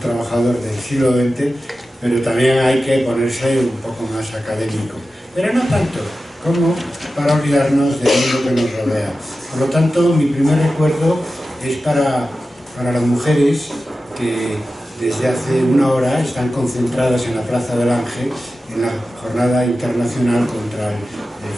trabajador del siglo XX, pero también hay que ponerse un poco más académico. Pero no tanto como para olvidarnos del mundo que nos rodea. Por lo tanto, mi primer recuerdo es para, para las mujeres que desde hace una hora están concentradas en la Plaza del Ángel en la Jornada Internacional contra el,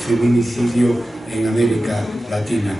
Feminicidio en América Latina.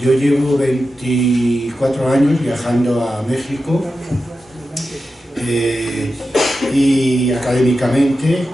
Yo llevo 24 años viajando a México eh, y académicamente,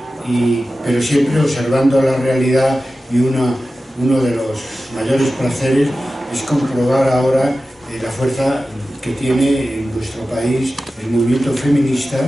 pero siempre observando la realidad y uno de los mayores placeres es comprobar ahora eh, la fuerza que tiene en nuestro país el movimiento feminista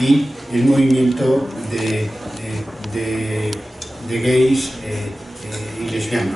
y el movimiento de, gays eh, y lesbianas.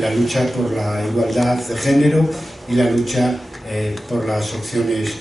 la lucha por la igualdad de género y la lucha por las opciones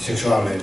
sexuales.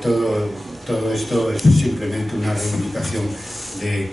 todo, todo esto es simplemente una reivindicación de,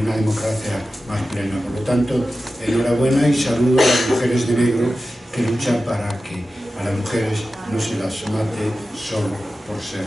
una democracia más plena. Por lo tanto, enhorabuena y saludo a las mujeres de negro que luchan para que a las mujeres no se las mate solo por ser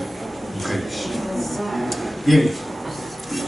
mujeres. Bien,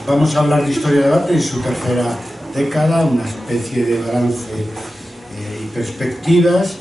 vamos a hablar de historia de arte en su tercera década, una especie de balance eh, y perspectivas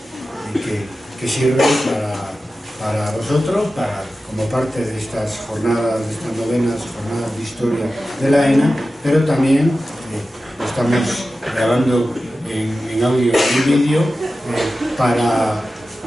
que, que sirven para para vosotros, para, como parte de estas jornadas, de estas novenas jornadas de historia de la ENA, pero también eh, estamos grabando en, audio y vídeo eh, para,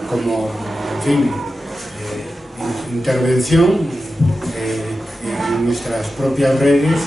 como, en fin, eh, intervención en nuestras propias redes,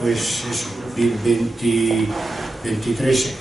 pues eso, 20, 23,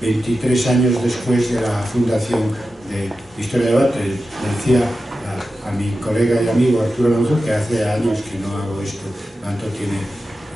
23 años después de la fundación de Historia de Debate, decía a, mi colega y amigo Arturo Alonso que hace años que no hago esto, tanto tiene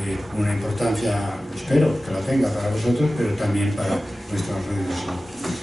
eh, una importancia, espero que la tenga para vosotros, pero también para nuestras redes.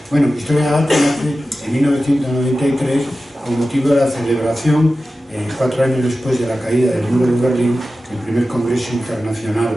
Bueno, Historia de Debate nace en 1993 con motivo de la celebración, eh, cuatro años después de la caída del muro de Berlín, el primer Congreso Internacional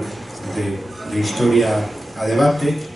de, de Historia a Debate,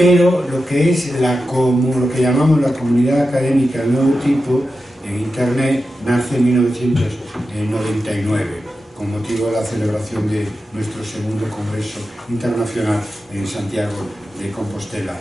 pero lo que es la, lo que llamamos la comunidad académica del nuevo tipo en Internet nace en 1999 con motivo de la celebración de nuestro segundo Congreso Internacional en Santiago de Compostela.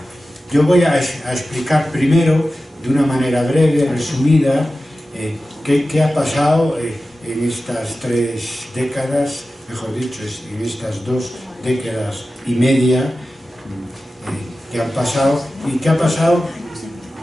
Yo voy a, explicar primero, de una manera breve, resumida, eh, qué, ha pasado eh, en estas tres décadas, mejor dicho, en estas dos décadas y media, que han pasado y que ha pasado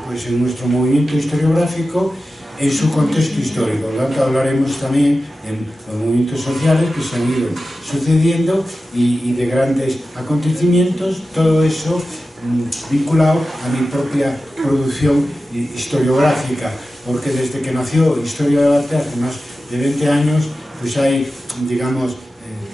pues, en nuestro movimiento historiográfico en su contexto histórico. Por tanto, hablaremos también de los movimientos sociales que se han ido sucediendo y, de grandes acontecimientos, todo eso mm, vinculado a mi propia producción historiográfica, porque desde que nació Historia de Arte hace más de 20 años, pues hay, digamos, eh,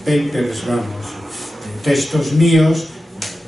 papers, vamos, eh, textos míos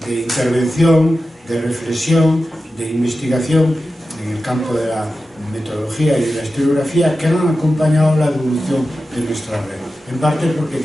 de intervención, de reflexión, de investigación en el campo de la metodología y de la historiografía que han acompañado la evolución de nuestra red. En parte porque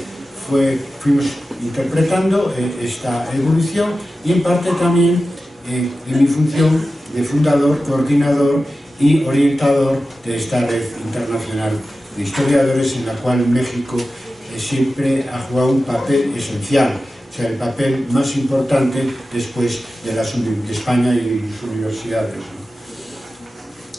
fue, fuimos interpretando eh, esta evolución y en parte también eh, en mi función de fundador, coordinador y orientador de esta red internacional de historiadores en la cual México eh, siempre ha jugado un papel esencial o sea, el papel más importante después de, de España y sus universidades.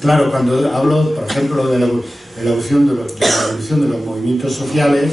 Claro, cuando hablo, por ejemplo, de la, evolución de, los, movimientos sociales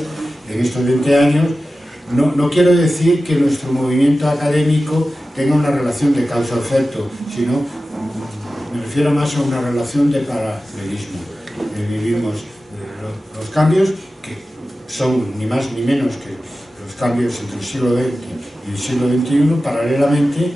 en estos 20 años, no, no, quiero decir que nuestro movimiento académico tenga una relación de causa-efecto, sino me refiero más a una relación de paralelismo. Vivimos eh, los cambios que son ni más ni menos que cambios entre el siglo XX y el siglo XXI paralelamente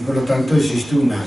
y por lo tanto existe una,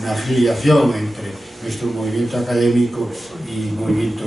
una afiliación entre nuestro movimiento académico y movimiento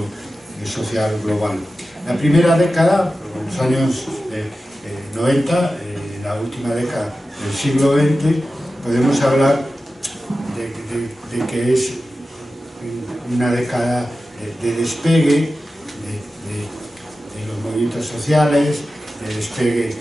social global. La primera década, los años 90, eh, la última década del siglo XX, podemos hablar de, que es una década de, despegue de los movimientos sociales, de despegue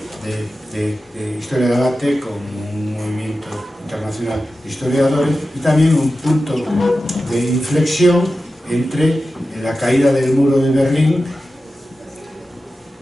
de, Historia de Debate como un movimiento internacional de historiadores y también un punto de inflexión entre la caída del muro de Berlín,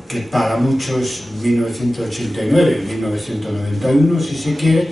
que para muchos 1989, 1991 si se quiere,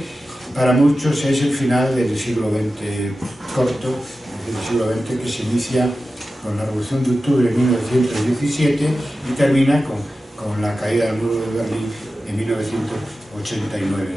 para muchos es el final del siglo XX corto, del siglo XX que se inicia con la Revolución de Octubre de 1917 y termina con, con la caída del muro de Berlín en 1989.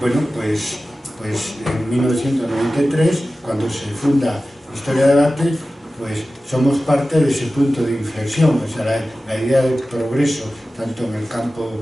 Bueno, pues, pues en 1993, cuando se funda Historia de Debate, pues somos parte de ese punto de inflexión, o sea, la, idea de progreso, tanto en el campo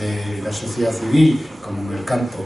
de la sociedad civil como en el campo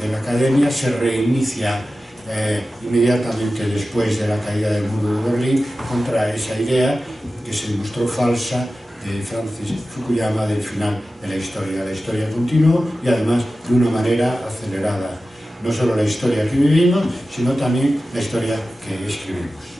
de la academia se reinicia eh, inmediatamente después de la caída del muro de Berlín contra esa idea que se mostró falsa de Francis Fukuyama del final de la historia. La historia continuó y además de una manera acelerada. No solo la historia que vivimos, sino también la historia que escribimos.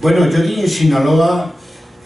Bueno, yo di en Sinaloa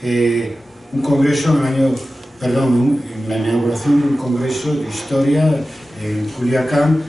eh, un congreso en el año, perdón, en la inauguración de un congreso de historia en Culiacán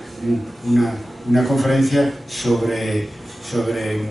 una, una conferencia sobre, sobre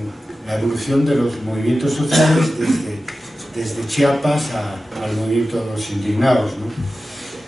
la evolución de los movimientos sociales desde, desde Chiapas a, al movimiento de los indignados. ¿no?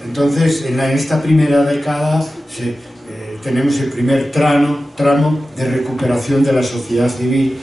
Entonces, en, la, en, esta primera década se, eh, tenemos el primer tramo, tramo de recuperación de la sociedad civil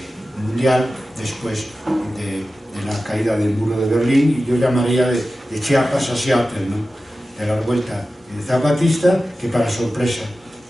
mundial después de, de, la caída del muro de Berlín y yo llamaría de, de Chiapas a Seattle, ¿no? de la vuelta zapatista, que para sorpresa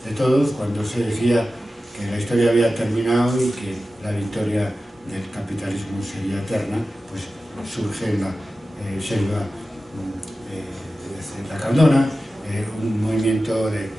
de todos, cuando se decía que la historia había terminado y que la victoria del capitalismo sería eterna, pues surge en la eh, selva eh, de la Caldona, eh, un movimiento de,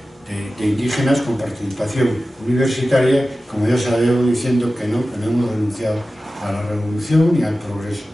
indígenas con participación universitaria, como ya sabemos diciendo que no, que no hemos renunciado a la revolución ni al progreso.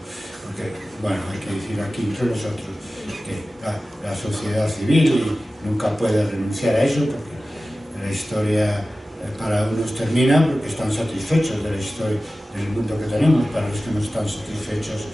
Porque, bueno, hay que decir aquí entre nosotros, que la, sociedad civil nunca puede renunciar a eso porque la historia eh, para unos termina porque están satisfechos de la historia del mundo que tenemos, para los que no están satisfechos,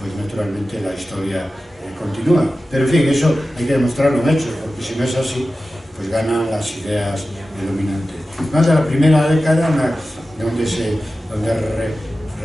pues naturalmente la historia eh, continúa. Pero en fin, eso hay que demostrarlo en hechos, porque si no es así, pues ganan las ideas dominantes. Más de la primera década, donde, se, donde re,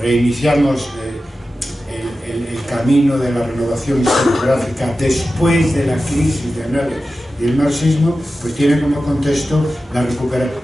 reiniciamos eh, el, el, camino de la renovación historiográfica después de la crisis de 9 y el marxismo, pues tiene como contexto la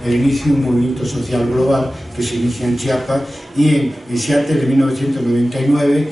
el inicio de un movimiento social global que se inicia en Chiapas y en, en Seattle de 1999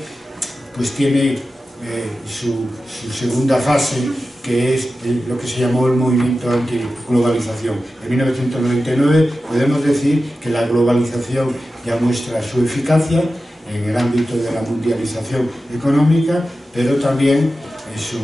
pues tiene eh, su, segunda fase que es lo que se llamó el movimiento antiglobalización. En 1999 podemos decir que la globalización ya muestra su eficacia, en el ámbito de la mundialización económica, pero también eh, su,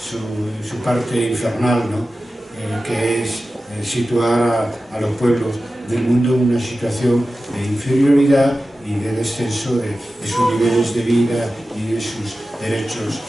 su, parte infernal, ¿no? eh, que es eh, situar a, los pueblos del mundo en una situación de inferioridad y de descenso de, sus niveles de vida y de sus derechos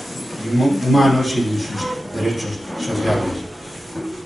humanos y de sus derechos sociales.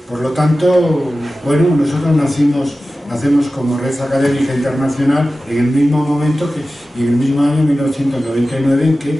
Por lo tanto, bueno, nosotros nacimos hacemos como red académica internacional en el mismo momento que, y en el mismo año 1999 en que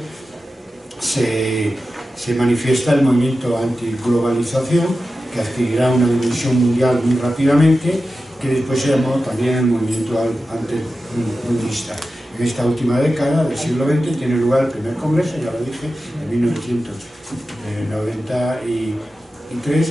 se, se manifiesta el movimiento antiglobalización que adquirirá una dimensión mundial muy rápidamente que después se llamó también el movimiento antibudista. En esta última década del siglo XX tiene lugar el primer congreso, ya lo dije, en 1990 y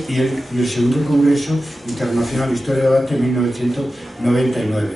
y el, y el segundo Congreso Internacional de Historia de Debate en 1999.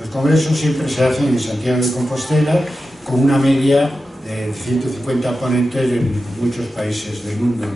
Los congresos siempre se hacen en Santiago de Compostela con una media de 150 ponentes en muchos países del mundo.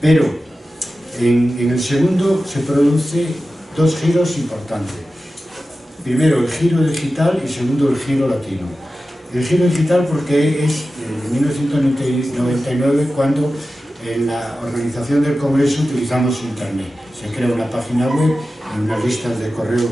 Pero en, el segundo se produce dos giros importantes. Primero el giro digital y segundo el giro latino. El giro digital porque es en 1999 cuando en la organización del Congreso utilizamos Internet. Se crea una página web unas listas de correo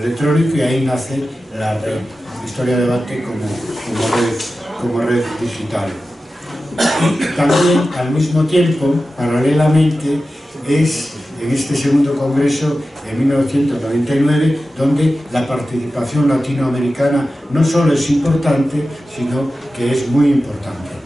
electrónico y ahí nace la Historia Debate como, como, red, como red digital. También, al mismo tiempo, paralelamente, es en este segundo congreso en 1999, donde la participación latinoamericana no solo es importante, sino que es muy importante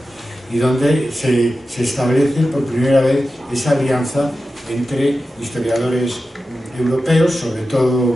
y donde se, se establece por primera vez esa alianza entre historiadores europeos, sobre todo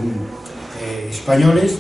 eh, españoles,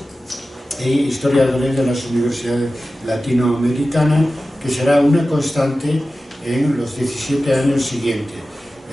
e historiadores de las universidades latinoamericanas, que será una constante en los 17 años siguientes.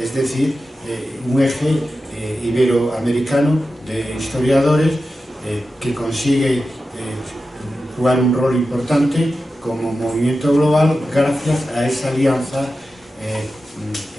Es decir, eh, un eje eh, iberoamericano de historiadores eh, que consigue jugar un rol importante como movimiento global gracias a esa alianza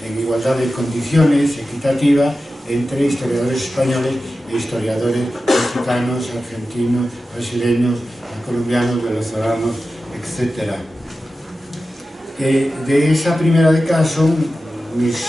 en igualdad de condiciones equitativa entre historiadores españoles historiadores mexicanos, argentinos, brasileños, colombianos, venezolanos, etc. Eh, de esa primera década son mis,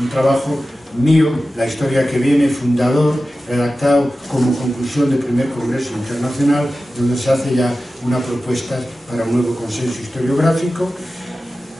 un trabajo mío, la historia que viene, fundador, redactado como conclusión del primer Congreso Internacional, donde se hace ya una propuesta para un nuevo consenso historiográfico,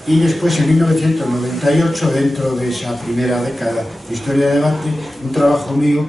y después en 1998, dentro de esa primera década de Historia de Debate, un trabajo mío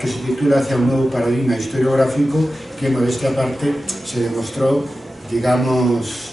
que se titula Hacia un nuevo paradigma historiográfico, que modestia aparte se demostró, digamos,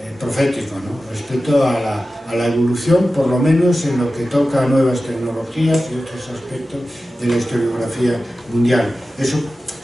eh, profético, respecto a la, evolución, por lo menos en lo que toca a nuevas tecnologías y otros aspectos de la historiografía mundial. Eso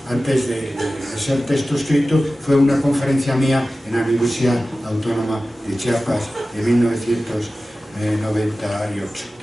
antes de, de, ser texto escrito, fue una conferencia mía en la Universidad Autónoma de Chiapas en 1998.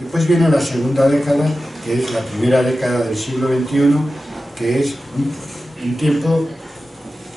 Después viene la segunda década, que es la primera década del siglo XXI, que es un, tiempo,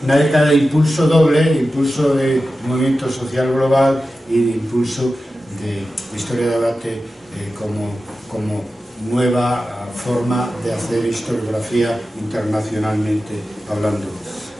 una década de impulso doble, impulso de movimiento social global y de impulso de historia de debate eh, como, como nueva forma de hacer historiografía internacionalmente hablando.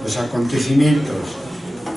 Los acontecimientos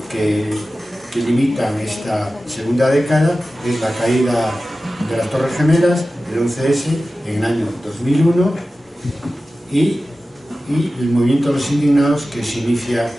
que, limitan esta segunda década es la caída de las Torres Gemelas, el 11S, en el año 2001, y, y el movimiento de los indignados que se inicia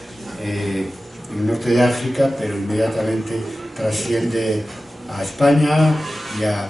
eh, en el norte de África, pero inmediatamente trasciende a España y a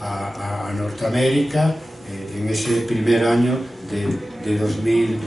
a, Norteamérica eh, en ese primer año de, de 2011.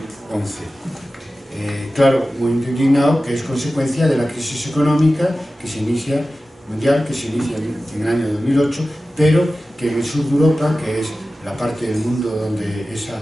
Eh, claro, muy indignado que es consecuencia de la crisis económica que se inicia mundial, que se inicia en el año 2008, pero que en el sur de Europa, que es la parte del mundo donde esa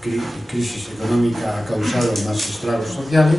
cri crisis económica ha causado más estragos sociales,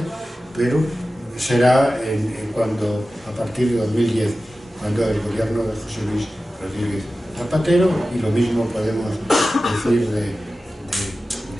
pero será cuando, a partir de 2010, cuando el gobierno de José Luis Rodríguez Zapatero y lo mismo podemos decir de,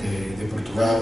de, de Portugal,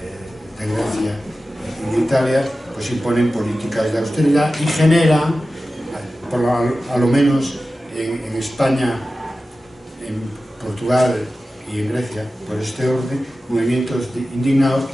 eh, de Grecia y de Italia, pues imponen políticas de austeridad y generan, por a lo menos en, España, en Portugal y en Grecia, por este orden, movimientos indignados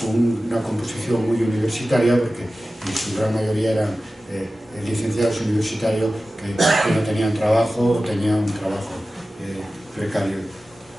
con una composición muy universitaria, porque en su gran mayoría eran eh, licenciados universitarios que, que, no tenían trabajo o tenían un trabajo eh, precario.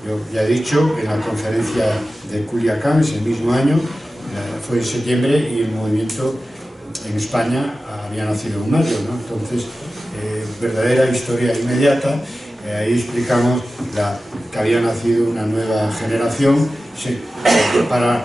Yo ya he dicho, en la conferencia de Culiacán, ese mismo año, eh, fue en septiembre y el movimiento en España había nacido en mayo, ¿no? entonces, eh, verdadera historia inmediata, eh, ahí explicamos la, que había nacido una nueva generación para,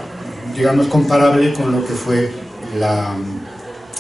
digamos, comparable con lo que fue la,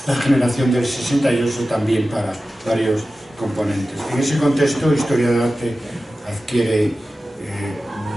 la generación del 68 también para varios componentes. En ese contexto, Historia del Arte adquiere eh,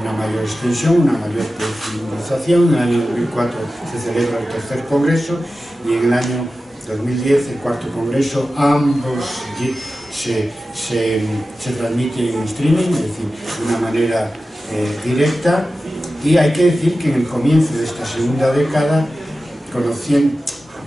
una mayor extensión, una mayor profundización. En el año 2004 se celebra el tercer congreso y en el año 2010 el cuarto congreso, ambos se, se, se transmiten en streaming, es decir, de una manera eh, directa. Y hay que decir que en el comienzo de esta segunda década,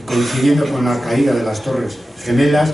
coincidiendo con la caída de las Torres Gemelas,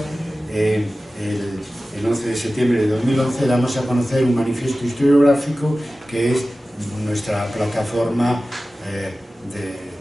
eh, el, el 11 de septiembre de 2011 damos a conocer un manifiesto historiográfico que es nuestra plataforma eh, de,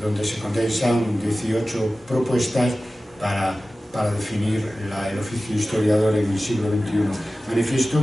donde se condensan 18 propuestas para, para definir la, el oficio historiador en el siglo XXI. Manifiesto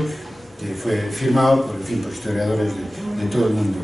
que fue firmado por, en fin, por historiadores de, de todo el mundo.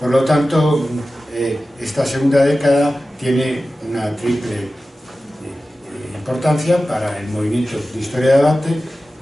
Por lo tanto, eh, esta segunda década tiene una triple eh, importancia para el movimiento de historia de debate.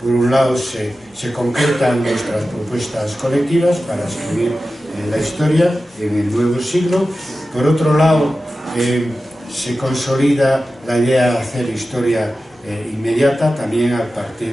Por un lado, se, se concretan nuestras propuestas colectivas para escribir eh, la historia en el nuevo siglo. Por otro lado, eh, se consolida la idea de hacer historia eh, inmediata también a partir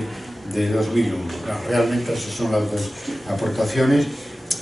de 2001. Realmente esas son las dos aportaciones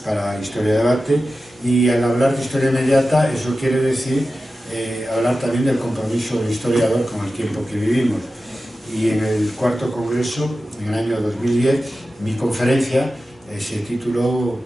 para Historia de Debate y al hablar de historia inmediata eso quiere decir eh, hablar también del compromiso del historiador con el tiempo que vivimos. Y en el cuarto congreso, en el año 2010, mi conferencia se tituló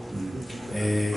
eh,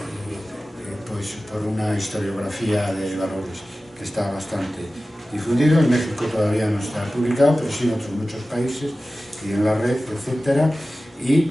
pues, por una historiografía de valores que está bastante difundido. En México todavía no está publicado, pero sí en otros muchos países y en la red, etcétera y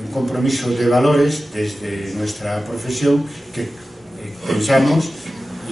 un compromiso de valores desde nuestra profesión que pensamos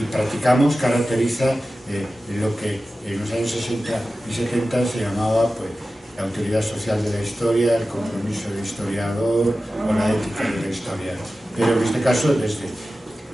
y practicamos caracteriza eh, lo que en los años 60 y 70 se llamaba pues, la utilidad social de la historia, el compromiso del historiador o la ética de la historia. Pero en este caso desde,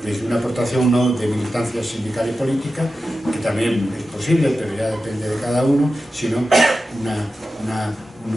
desde una aportación no de militancia sindical y política, que también es posible, pero ya depende de cada uno, sino un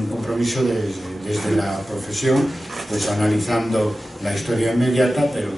compromiso desde, desde la profesión, pues analizando la historia inmediata, pero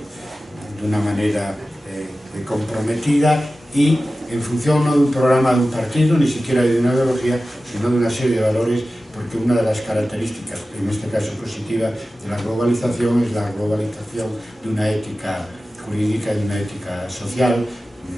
de una manera eh, comprometida y en función no de un programa de un partido, ni siquiera de una ideología, sino de una serie de valores, porque una de las características, en este caso positiva, de la globalización es la globalización de una ética jurídica, de una ética social,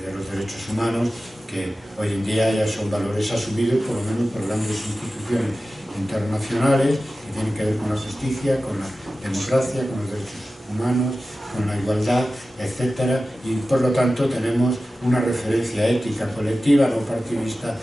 de los derechos humanos, que hoy en día ya son valores asumidos por lo menos por grandes instituciones internacionales que tienen que ver con la justicia, con la democracia, con los derechos humanos, con la igualdad, etcétera, y por lo tanto tenemos una referencia ética colectiva, no partidista,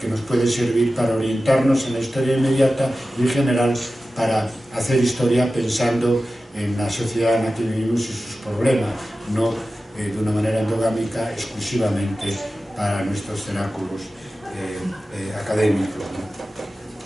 que nos puede servir para orientarnos en la historia inmediata y en general para hacer historia pensando en la sociedad en la que vivimos y sus problemas, no eh, de una manera endogámica exclusivamente para nuestros cenáculos eh, eh, académicos.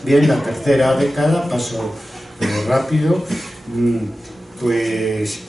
Bien, la tercera década, paso rápido, mm, pues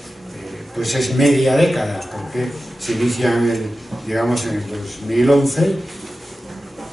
pues es media década, porque se inicia en el, digamos, en el 2011,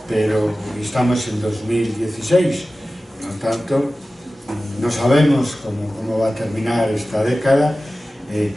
pero estamos en 2016, por lo tanto, no sabemos cómo, cómo va a terminar esta década. Eh,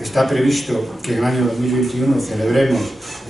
está previsto que en el año 2021 celebremos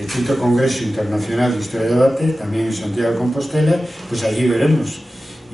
el quinto Congreso Internacional de Historia de Debate, también en Santiago de Compostela, pues allí veremos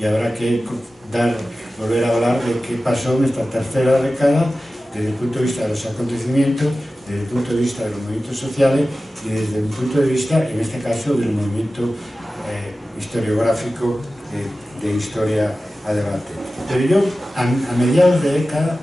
y habrá que dar, volver a hablar de qué pasó en esta tercera década desde el punto de vista de los acontecimientos, desde el punto de vista de los movimientos sociales y desde el punto de vista, en este caso, del movimiento eh, historiográfico eh, de historia a debate. Pero yo, a, mediados de década,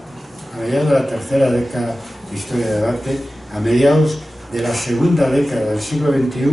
a mediados de la tercera década de historia de debate, a mediados de la segunda década del siglo XXI,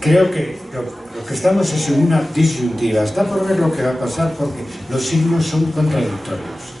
creo que lo, lo, que estamos es en una disyuntiva. Está por ver lo que va a pasar porque los signos son contradictorios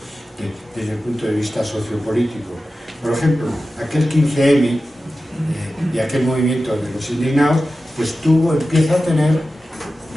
desde el punto de vista sociopolítico. Por ejemplo, aquel 15M eh, y aquel movimiento de los indignados, pues tuvo, empieza a tener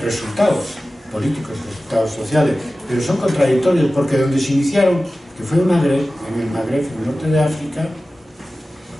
resultados políticos, resultados sociales, pero son contradictorios porque donde se iniciaron, que fue en Magreb, en el Magreb, en el norte de África,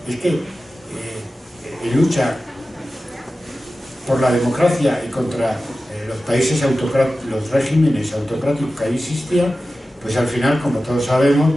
es que eh, lucha por la democracia y contra eh, los países autocráticos, los regímenes autocráticos que ahí existían, pues al final, como todos sabemos,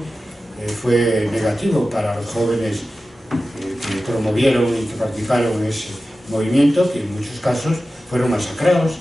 eh, fue negativo para los jóvenes eh, que promovieron y que participaron en ese movimiento, que en muchos casos fueron masacrados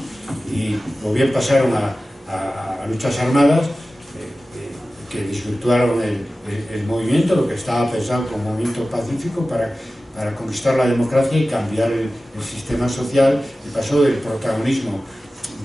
y o bien pasaron a, luchas armadas eh, que desvirtuaron el, movimiento, lo que estaba pensado como movimiento pacífico para, para conquistar la democracia y cambiar el, el sistema social y pasó del protagonismo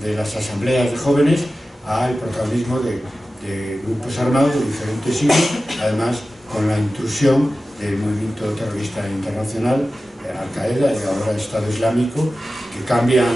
de las asambleas de jóvenes al protagonismo de, de grupos armados de diferentes signos, además con la intrusión del movimiento terrorista internacional, Al-Qaeda y ahora Estado Islámico, que cambian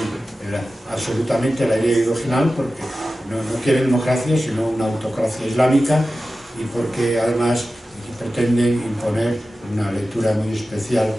absolutamente la idea original porque no, no quieren democracia, sino una autocracia islámica y porque además pretenden imponer una lectura muy especial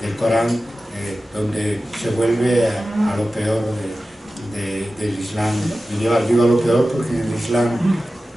del Corán, eh, donde se vuelve a, a lo peor de, del Islam medieval. Digo lo peor porque en el Islam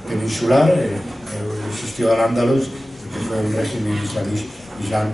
peninsular eh, eh, existió al-Ándalus, que fue un régimen islam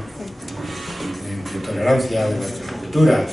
de, tolerancia, de nuestra cultura.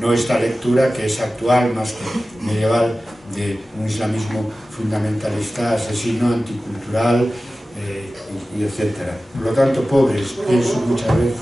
No esta lectura que es actual, más que medieval, de un islamismo fundamentalista, asesino, anticultural, eh, y etcétera. Por lo tanto, pobres, pienso muchas veces,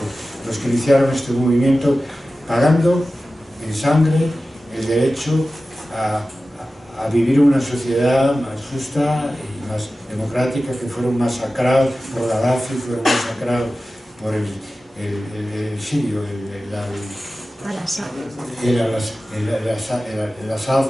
los que iniciaron este movimiento pagando en sangre el derecho a, a vivir una sociedad más justa y más democrática, que fueron masacrados por Gaddafi, fueron masacrados por el, el, el, sirio, el, el, el, Assad,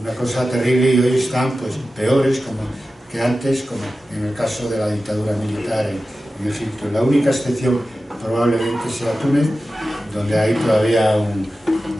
una cosa terrible y hoy están pues peores como que antes, como en el caso de la dictadura militar en, en Egipto. La única excepción probablemente sea Túnez, donde hay todavía un,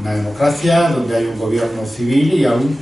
una democracia, donde hay un gobierno civil y aún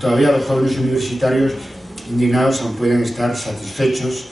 todavía los jóvenes universitarios indignados aún pueden estar satisfechos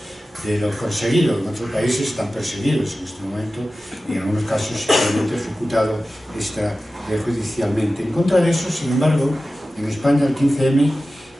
de lo conseguido. En otros países están perseguidos en este momento y en algunos casos realmente ejecutado extrajudicialmente. En contra de eso, sin embargo, en España el 15M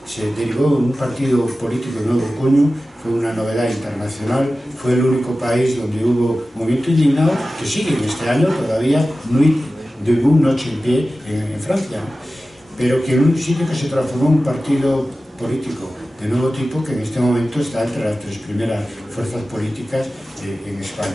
se derivó en un partido político nuevo cuño, fue una novedad internacional, fue el único país donde hubo movimiento indignado, que sigue en este año todavía, muy debout, noche en pie, en, en Francia, pero que en un sitio que se transformó en un partido político de nuevo tipo que en este momento está entre las tres primeras fuerzas políticas de, en España.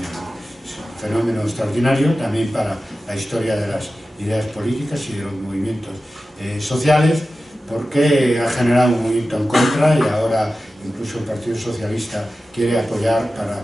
Es un fenómeno extraordinario también para la historia de las ideas políticas y de los movimientos eh, sociales, porque ha generado un movimiento en contra y ahora incluso el Partido Socialista quiere apoyar para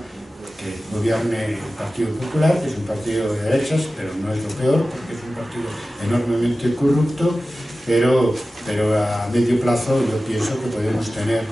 que gobierne el Partido Popular, que es un partido de derechas, pero no es lo peor, porque es un partido enormemente corrupto, pero, pero a medio plazo yo pienso que podemos tener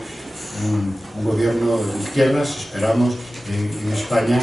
un, gobierno de izquierdas, esperamos, en, en España,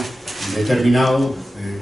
determinado eh,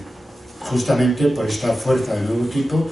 justamente por esta fuerza de nuevo tipo,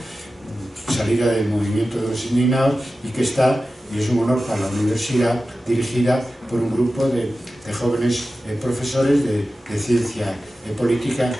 salida del movimiento de los indignados y que está, y es un honor para la universidad, dirigida por un grupo de, de jóvenes eh, profesores de, ciencia eh, política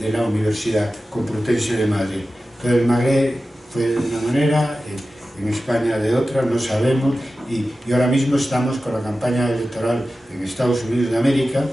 de la Universidad Complutense de Madrid. Entonces el Magreb fue de una manera, en España de otra, no sabemos, y, y, ahora mismo estamos con la campaña electoral en Estados Unidos de América,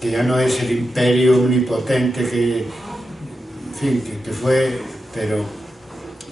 que ya no es el imperio omnipotente que, en fin, que fue, pero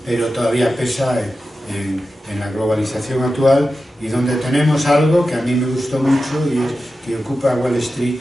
pero todavía pesa en, en, la globalización actual y donde tenemos algo que a mí me gustó mucho y es que ocupa Wall Street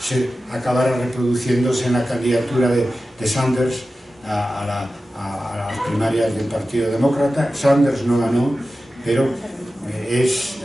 se, acabara reproduciéndose en la candidatura de, de Sanders a, a, la, a, a, las primarias del Partido Demócrata. Sanders no ganó, pero eh, es,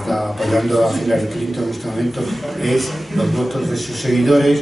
está apoyando a Hillary Clinton en este momento, es los votos de sus seguidores,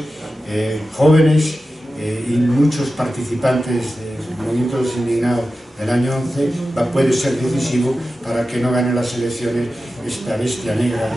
eh, jóvenes eh, y muchos participantes movimiento de los indignados del año 11 va, puede ser decisivo para que no gane las elecciones esta bestia negra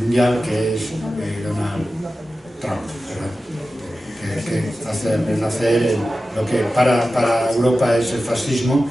mundial que es eh, Donald Trump, que, hace renacer lo que para, para Europa es el fascismo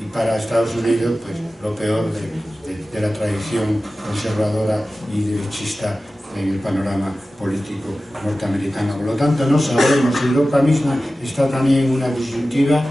y, para Estados Unidos pues lo peor de, la tradición conservadora y derechista en el panorama político norteamericano. Por lo tanto, no sabemos, Europa misma está también en una disyuntiva,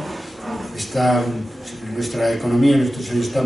está, nuestra economía, nuestro ser está,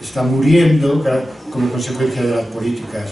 está muriendo como consecuencia de las políticas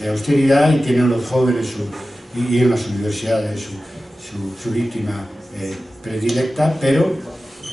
de austeridad y tienen los jóvenes y, en las universidades su, su, víctima eh, predilecta, pero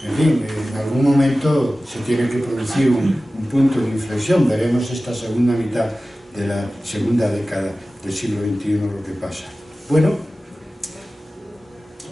en fin, en algún momento se tiene que producir un, un punto de inflexión, veremos esta segunda mitad de la segunda década del siglo XXI lo que pasa. Bueno,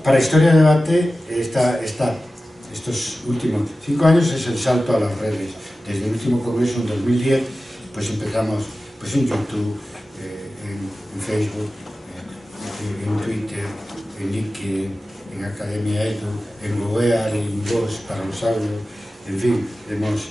para Historia de Debate, esta, esta, estos últimos cinco años es el salto a las redes. Desde el último congreso en 2010, pues empezamos pues en YouTube, eh, en, Facebook, eh, en Twitter, en LinkedIn, en Academia Edu, en Goear, en Voz para los audios, en fin, hemos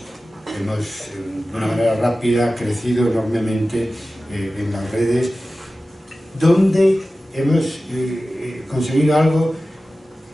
hemos de una manera rápida crecido enormemente eh, en las redes, donde hemos eh, eh, conseguido algo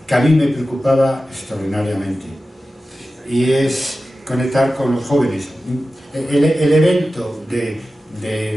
que a mí me preocupaba extraordinariamente, y es conectar con los jóvenes. El, evento de,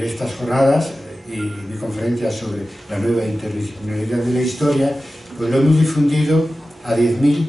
estas jornadas y mi conferencia sobre la nueva interdisciplinaridad de la historia, pues lo hemos difundido a 10.000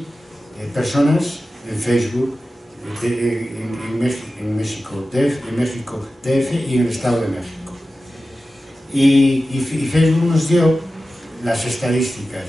personas en Facebook, de, en, México, en, DF, en México DF y en el Estado de México. Y, Facebook nos dio las estadísticas.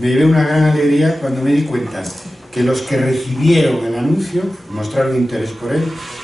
Me llevé una gran alegría cuando me di cuenta que los que recibieron el anuncio, mostraron interés por él,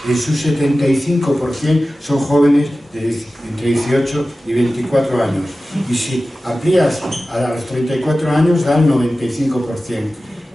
en su 75% son jóvenes de entre 18 y 24 años. Y si amplías a los 34 años, da el 95%.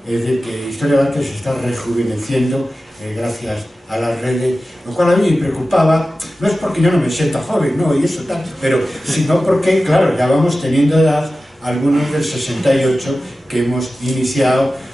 es decir, que Historia Arte se está rejuveneciendo eh, gracias a las redes, lo cual a mí me preocupaba, no es porque yo no me sienta joven, no, y eso tal, pero sino porque, claro, ya vamos teniendo edad, algunos del 68, que hemos iniciado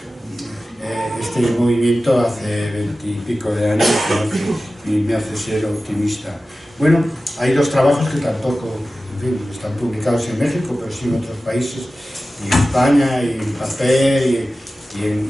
este movimiento hace veintipico de años y me hace ser optimista. Bueno, hay dos trabajos que tampoco, están publicados en México, pero sí en otros países, y en España, y en papel, y, en,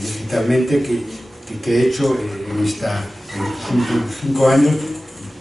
digitalmente, que, que, he hecho en esta cinco, años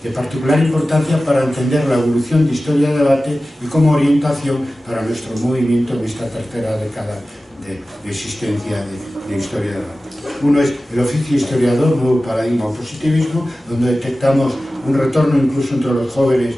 de particular importancia para entender la evolución de historia de debate y como orientación para nuestro movimiento en esta tercera década de, existencia de, historia de debate. Uno es el oficio historiador, nuevo paradigma o positivismo, donde detectamos un retorno incluso entre los jóvenes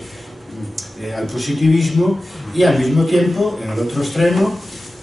eh, al positivismo y al mismo tiempo, en el otro extremo,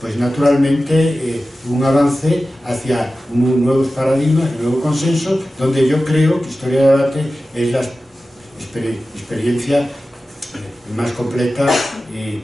pues naturalmente eh, un avance hacia un, nuevos paradigmas, un nuevo consenso, donde yo creo que historia de debate es la experiencia eh, más completa y,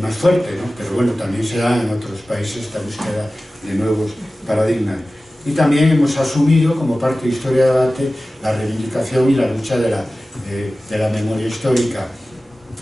más fuerte, ¿no? pero bueno, también se da en otros países esta búsqueda de nuevos paradigmas. Y también hemos asumido como parte de Historia de Debate la reivindicación y la lucha de la, de, la memoria histórica,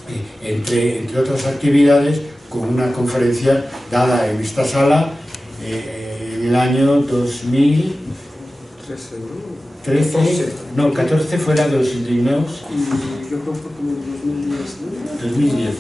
eh, entre, entre otras actividades con una conferencia dada en esta sala eh, en el año 2013, no, 14 fue la de los indignados. Y yo creo que como 2010, 2010.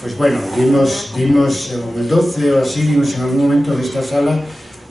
Pues bueno, dimos, dimos el 12 o así, dimos en algún momento en esta sala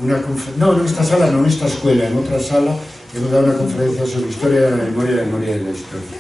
una no, en esta sala, no en esta escuela, en otra sala, hemos dado una conferencia sobre historia de la memoria y la memoria de la historia.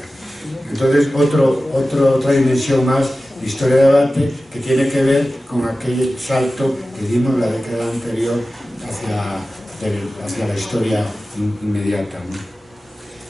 Entonces, otro, otro, otra dimensión más historia de debate que tiene que ver con aquel salto que dimos la década anterior hacia, hacia la historia inmediata.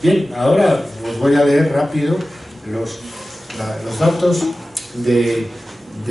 Bien, ahora os voy a leer rápido los, los datos de,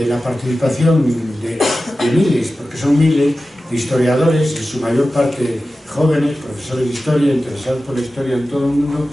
la participación de, de miles, porque son miles de historiadores, en su mayor parte jóvenes, profesores de historia, interesados por la historia en todo el mundo,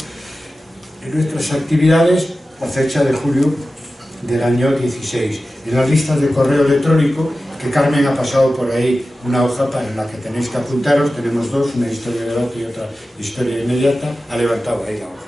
en nuestras actividades a fecha de julio del año 16. En las listas de correo electrónico, que Carmen ha pasado por ahí una hoja para la que tenéis que apuntaros, tenemos dos, una historia de debate y otra historia inmediata, ha levantado ahí la hoja.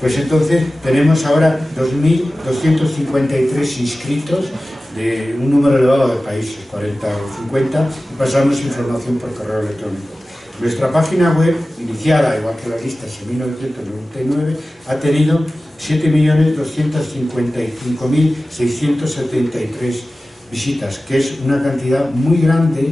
Pues entonces tenemos ahora 2.253 inscritos de un número elevado de países, 40 o 50, y pasamos información por correo electrónico. Nuestra página web, iniciada igual que las listas en 1999, ha tenido 7.255.673 visitas, que es una cantidad muy grande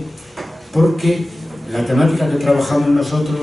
porque la temática que trabajamos nosotros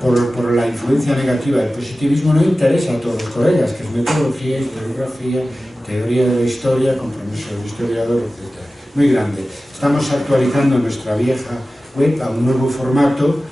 por, la influencia negativa del positivismo no interesa a todos los colegas, que es metodología, historiografía, teoría de la historia, compromiso del historiador, etc. Muy grande. Estamos actualizando nuestra vieja web a un nuevo formato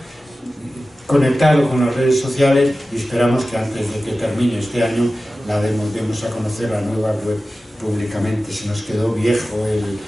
conectado con las redes sociales y esperamos que antes de que termine este año la demos, demos a conocer la nueva web públicamente. Se nos quedó viejo el,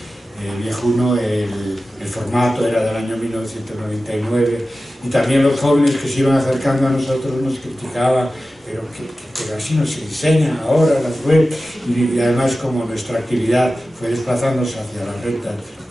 el viejuno, el, formato era del año 1999 y también los jóvenes que se iban acercando a nosotros nos criticaban pero que, así no se diseña ahora las web y, además como nuestra actividad fue desplazándose hacia las redes,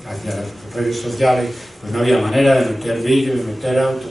hacia las redes sociales, pues no había manera de meter vídeo, de meter auto,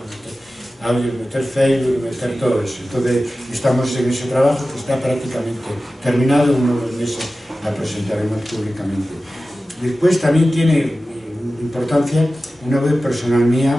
audio, meter Facebook, meter todo eso. Entonces estamos en ese trabajo que está prácticamente terminado, en unos meses la presentaremos públicamente. Después también tiene importancia una web personal mía,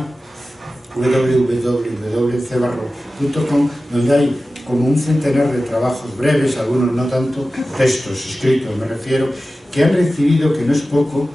www.cebarro.com, donde hay como un centenar de trabajos breves, algunos no tanto, textos escritos me refiero, que han recibido, que no es poco,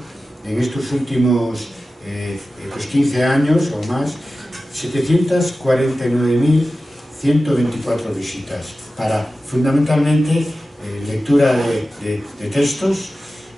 en estos últimos eh, pues 15 años o más, 749.124 visitas para fundamentalmente eh, lectura de, textos,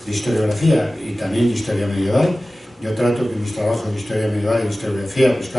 de historiografía y también de historia medieval. Yo trato que mis trabajos de historia medieval y de historiografía pues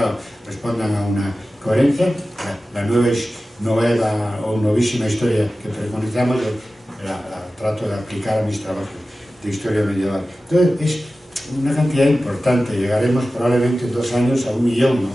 respondan a una coherencia. La, nueva novela o novísima historia que preconizamos la, la, trato de aplicar a mis trabajos de historia medieval. Entonces es una cantidad importante, llegaremos probablemente en dos años a un millón, ¿no?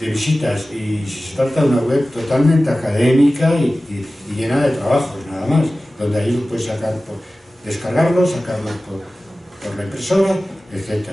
De visitas y se trata de una web totalmente académica y, llena de trabajos, nada más, donde ahí lo puedes sacar por, descargarlo, sacarlo por por la impresora, etc.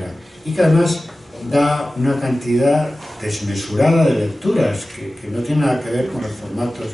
Y que además da una cantidad desmesurada de lecturas que, que, no tiene nada que ver con los formatos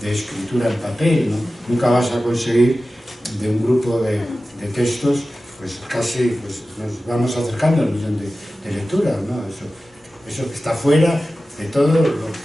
de escritura en papel. ¿no? Nunca vas a conseguir de un grupo de, de textos, pues casi pues, nos vamos acercando al millón de, de lecturas. ¿no? Eso que está fuera de todo lo que,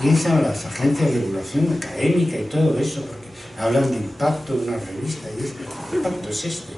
piensan las agencias de regulación académica y todo eso, porque hablan de impacto de una revista y es, ¿qué impacto es este?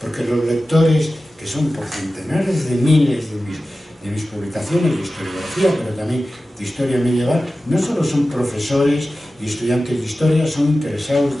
Porque los lectores, que son por centenares de miles de mis, publicaciones de historiografía, pero también de historia medieval, no solo son profesores y estudiantes de historia, son interesados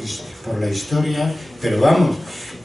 por la historia, pero vamos,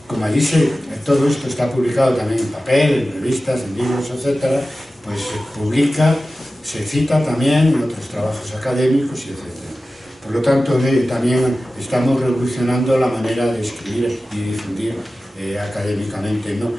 como allí todo esto está publicado también en papel, en revistas, en libros, etcétera, pues se publica, se cita también en otros trabajos académicos y etcétera. Por lo tanto, también estamos revolucionando la manera de escribir y difundir eh, académicamente, ¿no?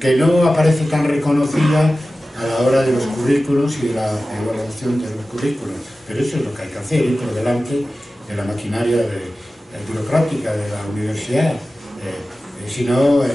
que no aparece tan reconocida a la hora de los currículos y de la evaluación de los currículos, pero eso es lo que hay que hacer, ir por delante de la maquinaria de, de burocrática de la universidad, eh, si no eh,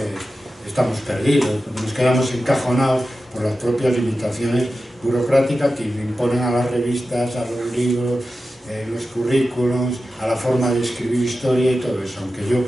estamos perdidos, nos quedamos encajonados por las propias limitaciones burocráticas que imponen a las revistas, a los libros, eh, los currículos, a la forma de escribir historia y todo eso, aunque yo,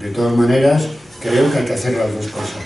de todas maneras, creo que hay que hacer las dos cosas.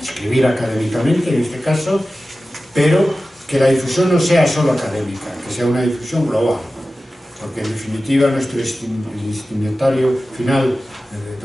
Escribir académicamente, en este caso, pero que la difusión no sea solo académica, que sea una difusión global, porque en definitiva nuestro destinatario final, eh,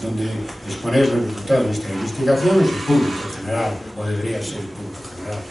donde, exponer los resultados de nuestra investigación es el público en general, o debería ser el público en general,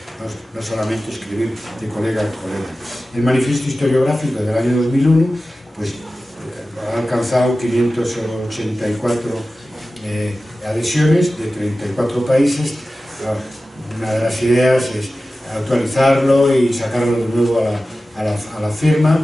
no, solamente escribir de colega a colega. El manifiesto historiográfico del año 2001 pues, ha alcanzado 584 eh, adhesiones de 34 países. Una de las ideas es actualizarlo y sacarlo de nuevo a la firma,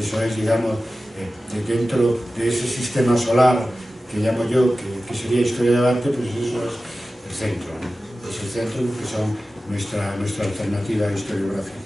eso es, digamos, eh, dentro de ese sistema solar que llamo yo, que, que sería historia de arte, pues eso es el centro, ¿no? es el centro que son nuestra, nuestra alternativa historiográfica.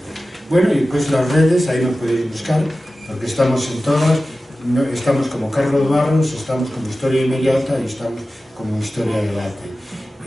Bueno, y pues las redes, ahí nos podéis buscar, porque estamos en todas, no, estamos como Carlos Barros, estamos como Historia Inmediata y estamos como Historia del Arte.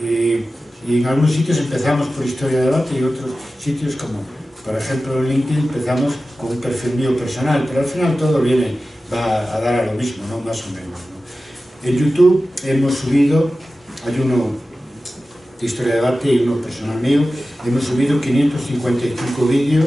Y, eh, y en algunos sitios empezamos por Historia del Arte y otros sitios como por ejemplo, en LinkedIn empezamos con un perfil mío personal, pero al final todo viene, va a dar a lo mismo, ¿no? Más o menos. ¿no? En YouTube hemos subido, hay uno de Historia de Debate y uno personal mío, hemos subido 555 vídeos,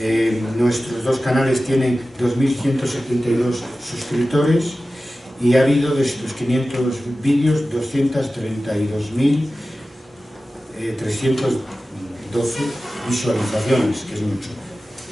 eh, nuestros dos canales tienen 2.172 suscriptores y ha habido de estos 500 vídeos 232.312 eh, visualizaciones, que es mucho.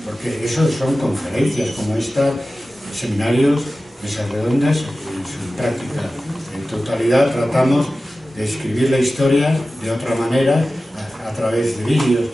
Porque eso son conferencias como esta, seminarios, mesas redondas, en su práctica. En totalidad tratamos de escribir la historia de otra manera a, través de vídeos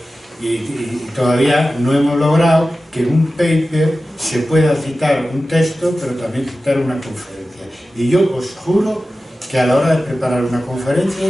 y, y, todavía no hemos logrado que en un paper se pueda citar un texto pero también citar una conferencia y yo os juro que a la hora de preparar una conferencia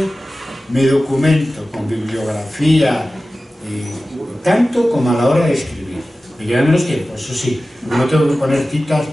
me documento con bibliografía y, tanto como a la hora de escribir me lleva menos tiempo, eso sí no tengo que poner citas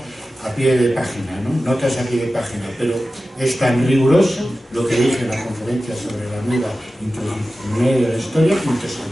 a pie de página, ¿no? notas a pie de página, pero es tan riguroso lo que dije en la conferencia sobre la nueva introducción de la historia que un texto.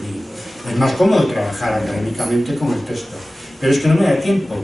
Es más cómodo trabajar académicamente con el texto, pero es que no me da tiempo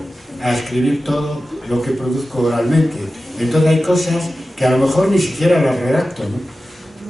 a escribir todo lo que produzco oralmente. Entonces hay cosas que a lo mejor ni siquiera las redacto, ¿no?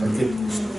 porque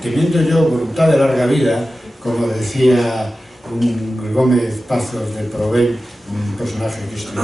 teniendo yo voluntad de larga vida, como decía un Gómez Pazos de Provell, un personaje que escribió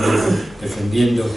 defendiendo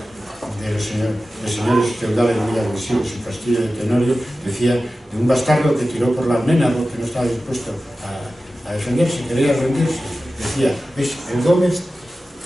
de los, señor, señores feudales muy agresivos su castillo de Tenorio, decía de un bastardo que tiró por la almena porque no estaba dispuesto a, defenderse, quería rendirse. Decía, es el Gómez,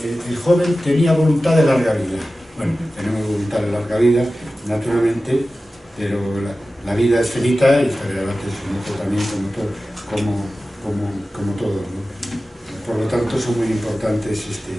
el, joven tenía voluntad de larga vida. Bueno, tenemos voluntad de larga vida, naturalmente, pero la, vida es finita y estaría es finito también como todo, como, como, como todo. ¿no? por lo tanto son muy importantes este,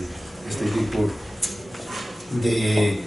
este tipo de,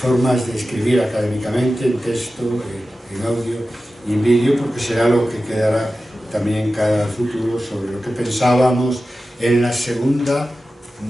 formas de escribir académicamente, en texto, en audio y en vídeo, porque será lo que quedará también cada futuro sobre lo que pensábamos en la segunda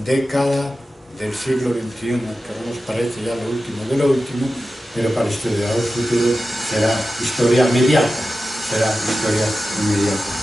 década del siglo XXI, que nos parece ya lo último de lo último, pero para el historiador futuro será historia mediata, será historia inmediata.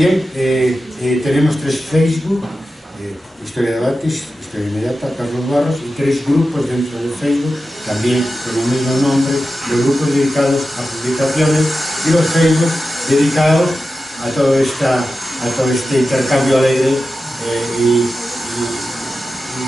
Bien, eh, eh, tenemos tres Facebook, eh, Historia de Batis, Historia Inmediata, Carlos Barros, y tres grupos dentro de Facebook, también con el mismo nombre, los grupos dedicados a publicaciones y los Facebook dedicados a todo, esta, a todo este intercambio alegre y,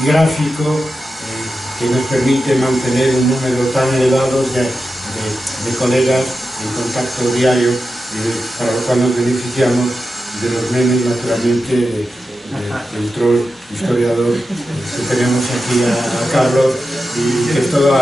gráfico que nos permite mantener un número tan elevado de, de, de colegas en contacto diario, para lo cual nos beneficiamos de los memes, naturalmente, de, del troll historiador que tenemos aquí a, Carlos y que es todo,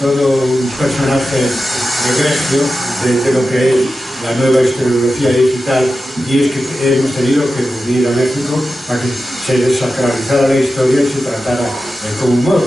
todo un personaje egregio de, de lo que es la nueva historiografía digital y es que hemos tenido que venir a México para que se desacralizara la historia y se tratara eh, con humor.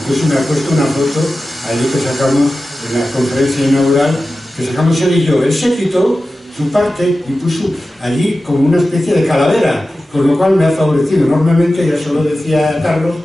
Incluso me ha puesto una foto allí que sacamos en la conferencia inaugural, que sacamos él y yo. Él se su parte y puso allí como una especie de calavera, con lo cual me ha favorecido enormemente, ya solo decía Carlos,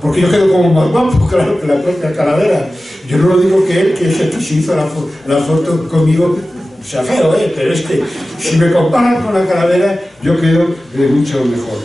porque yo quedo como más guapo, claro, que la propia calavera. Yo no lo digo que él, que es el que se hizo la, fo la foto conmigo, sea feo, ¿eh? pero es que si me comparan con la calavera, yo quedo de mucho mejor.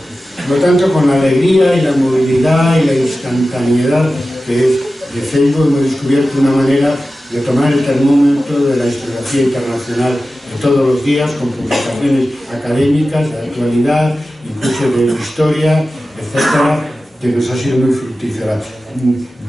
Por lo tanto, con la alegría y la movilidad y la instantaneidad que es de Facebook, hemos descubierto una manera de tomar el termómetro de la historiografía internacional todos los días, con publicaciones académicas, de actualidad, incluso de historia, etcétera, que nos ha sido muy fructífera.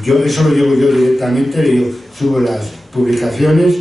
Yo, eso lo llevo yo directamente, yo subo las publicaciones,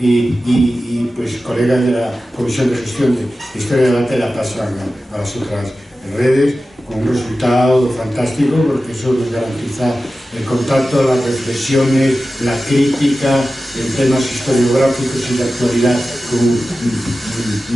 y, y, y, pues colegas de la Comisión de Gestión de Historia de la pasan a, a, las otras redes con un resultado fantástico porque eso nos garantiza el contacto, las reflexiones, la crítica en temas historiográficos y de actualidad con,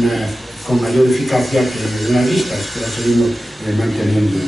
una, con mayor eficacia que las listas que las seguimos eh, manteniendo.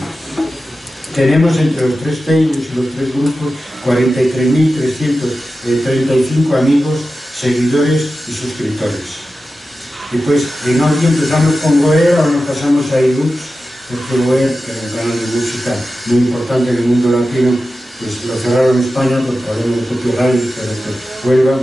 Tenemos entre los tres Facebook y los tres grupos 43.335 amigos seguidores y suscriptores. Y pues en audio empezamos con Goer, ahora nos pasamos a ebooks, porque Goer, que es un canal de música muy importante en el mundo latino, pues lo cerraron en España por problemas de copyright, pero que vuelvan.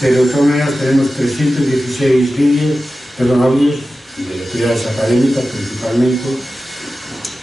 Pero de todas maneras tenemos 316 vídeos, perdón, audios, de actividades académicas principalmente,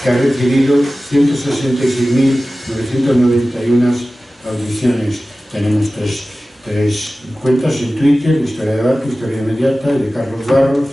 que ha recibido 166.991 audiciones. Tenemos tres tres cuentas en Twitter, Historia de Barco, Historia Inmediata, de Carlos Barro,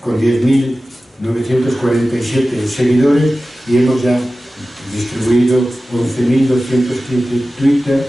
con 10.947 seguidores y hemos ya distribuido 11.215 Twitter,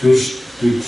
tweets, tweets.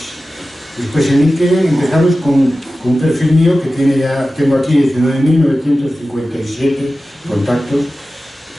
Después en LinkedIn empezamos con, con, un perfil mío que tiene ya, tengo aquí 19.957 contactos,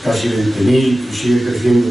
casi 20.000 y sigue creciendo,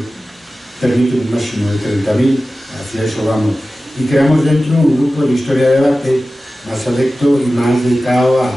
permite un máximo de 30.000, hacia eso vamos y creamos dentro un grupo de historia de debate más adecto y más dedicado a,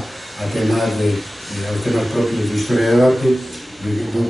temas de, a los temas propios de historia de debate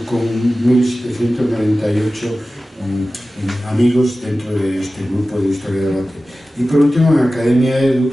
con 1.798 um, amigos dentro de este grupo de historia de debate. Y por último, en Academia Edu,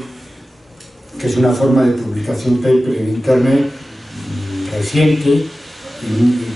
que es una forma de publicación paper en Internet um, reciente y,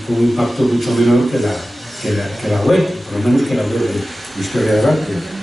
con un impacto mucho menor que la, que la, que la web, por lo menos que la web de historia de debate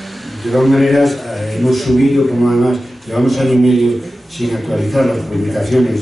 de todas maneras, eh, hemos subido, como además llevamos año y medio sin actualizar las publicaciones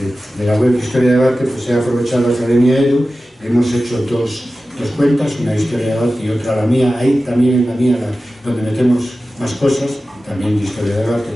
de, de la web de Historia de Debate, pues se ha aprovechado la Academia Edu, hemos hecho dos, dos cuentas, una Historia de Debate y otra la mía, ahí también en la mía donde metemos más cosas, también de Historia de Debate.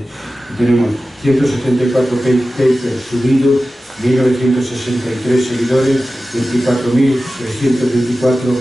Tenemos 174 papers subidos, 1963 seguidores, 24.324 mm,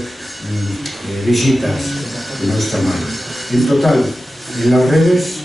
eh, visitas, que no está mal. En total, en las redes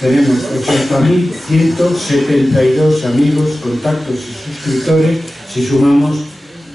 tenemos 80.172 amigos, contactos y suscriptores si sumamos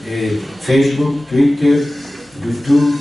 eh, Facebook, Twitter, YouTube,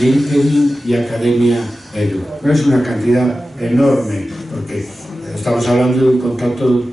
LinkedIn y Academia Edu. No es una cantidad enorme porque estamos hablando de un contacto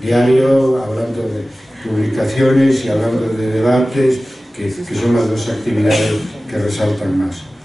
diario, hablando de publicaciones y hablando de debates, que, que son las dos actividades que resaltan más.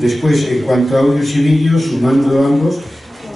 Despois, en cuanto a audios e vídeos, sumando ambos,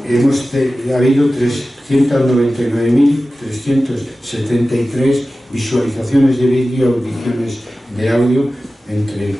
hemos te, ha habido 399.373 visualizaciones de vídeo, audiciones de audio entre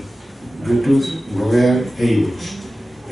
Bluetooth, Google e iVoox.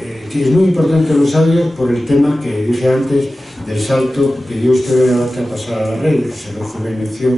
Eh, es muy importante los audios por el tema que dije antes del salto que dio usted a pasar a la red, se lo rejuveneció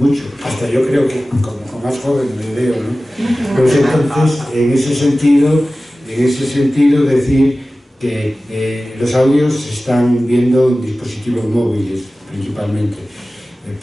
mucho, hasta yo creo que como más joven me veo, ¿no? Pues entonces, en ese sentido, en ese sentido decir que eh, los audios se están viendo en dispositivos móviles principalmente.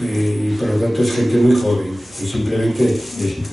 Eh, y por lo tanto es gente muy joven y simplemente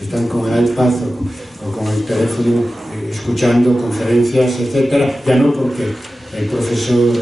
están con el iPad o, con el teléfono eh, escuchando conferencias, etcétera, ya no porque el profesor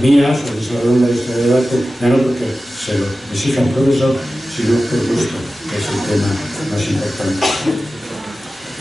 Mías o el salón de este debate, ya no porque se lo exija el profesor, sino por gusto, que es el tema más importante.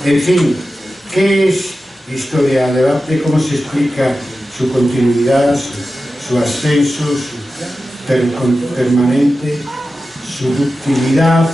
En fin, ¿qué es historia debate? ¿Cómo se explica su continuidad, su, ascenso, su permanente, su ductilidad,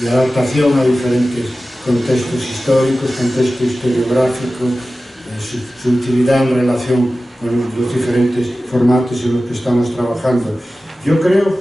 y adaptación a diferentes contextos históricos, contexto historiográfico, eh, su, utilidad en relación con los diferentes formatos en los que estamos trabajando. Yo creo,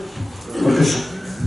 porque,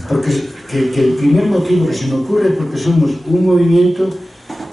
porque que, el primer motivo que se me ocurre es porque somos un movimiento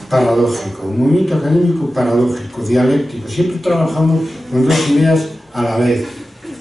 paradójico, un movimiento académico paradójico, dialéctico. Siempre trabajamos con dos ideas a la vez,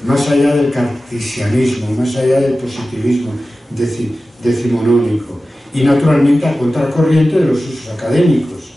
más allá del cartesianismo, más allá del positivismo decimonónico y naturalmente a contracorriente de los usos académicos,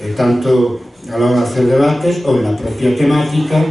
eh, tanto a la hora de hacer debates o en la propia temática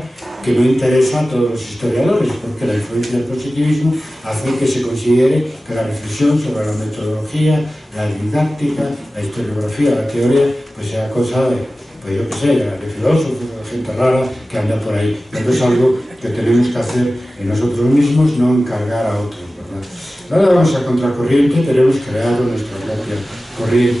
que no interesa a todos los historiadores, porque la influencia del positivismo hace que se considere que la reflexión sobre la metodología, la didáctica, la historiografía, la teoría, pues sea cosa de, pues yo qué sé, de filósofos, de gente rara que anda por ahí. Pero es algo que tenemos que hacer en nosotros mismos, no encargar a otros, ¿verdad? Ahora vamos a contracorriente, tenemos creado nuestra propia corriente.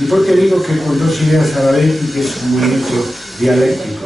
¿Y por qué digo que con dos ideas a la vez y que es un movimiento dialéctico?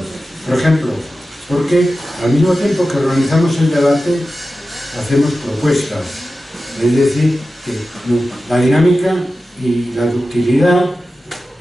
Por ejemplo, porque al mismo tiempo que organizamos el debate, hacemos propuestas. Es decir, que la dinámica y la ductilidad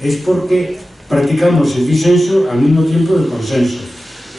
es porque practicamos el disenso al mismo tiempo del consenso.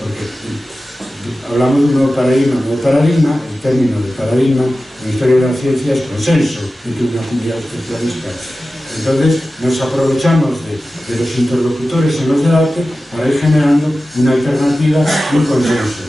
Porque hablamos de un nuevo paradigma, un nuevo paradigma, el término de paradigma en la historia de la ciencia es consenso entre una comunidad especialista. Entonces nos aprovechamos de, los interlocutores en los debates para ir generando una alternativa y un consenso.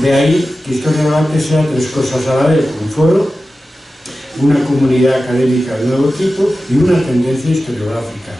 De ahí que Historia de Debate sea tres cosas a la vez, un foro, una comunidad académica de nuevo tipo y una tendencia historiográfica,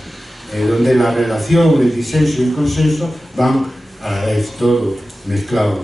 eh, donde la relación, el disenso y el consenso van a la vez todo mezclado.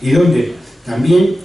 Y donde también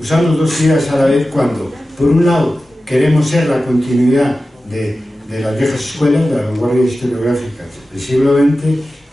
usamos dos ideas a la vez cuando, por un lado, queremos ser la continuidad de, las viejas escuelas, de la vanguardia historiográfica del siglo XX,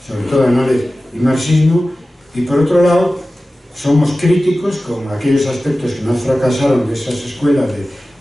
sobre todo análisis y marxismo, y por otro lado, somos críticos con aquellos aspectos que no fracasaron de esas escuelas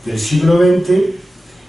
del siglo XX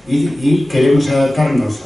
y, queremos adaptarnos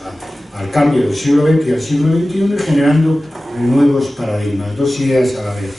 al cambio del siglo XX y al siglo XXI generando nuevos paradigmas, dos ideas a la vez.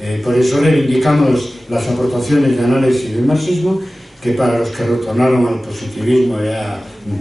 Eh, por eso reivindicamos las aportaciones de análisis del marxismo, que para los que retornaron al positivismo ya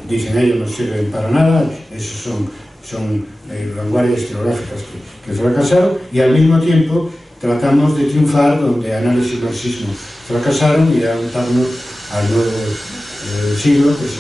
dicen ellos no sirven para nada, esos son, son eh, vanguardias historiográficas que, fracasaron, y al mismo tiempo tratamos de triunfar donde análisis y marxismo fracasaron y adelantarnos al nuevo eh, siglo, que es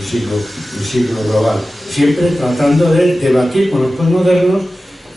el siglo, global. Siempre tratando de debatir con los postmodernos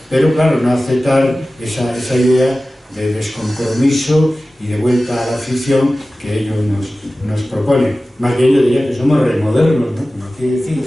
pero claro, no aceptar esa, esa idea de descompromiso y de vuelta a la ficción que ellos nos, nos proponen. Más bien yo diría que somos remodernos, ¿no? no quiere decir,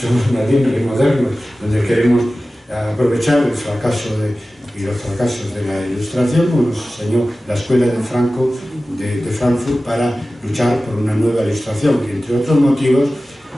somos más bien remodernos, donde queremos aprovechar el fracaso de, y los fracasos de la ilustración, como nos enseñó la Escuela de Franco de, de Frankfurt para luchar por una nueva ilustración, entre otros motivos,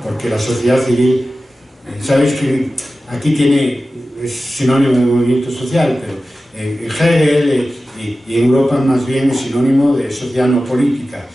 porque la sociedad civil, eh, sabéis que aquí tiene es sinónimo de movimiento social, pero en Hegel y, y, Europa más bien es sinónimo de sociedad no política,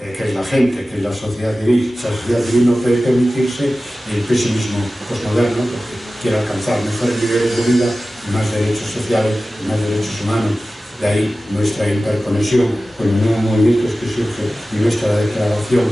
eh, que es la gente, que es la sociedad civil. Esa sociedad civil no puede permitirse el pesimismo postmoderno porque quiere alcanzar mejores niveles de vida, más derechos sociales, más derechos humanos. De ahí nuestra interconexión con nuevos movimientos que surge y nuestra declaración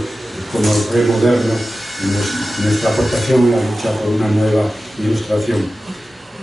como remoderno, nuestra aportación en la lucha por una nueva ilustración.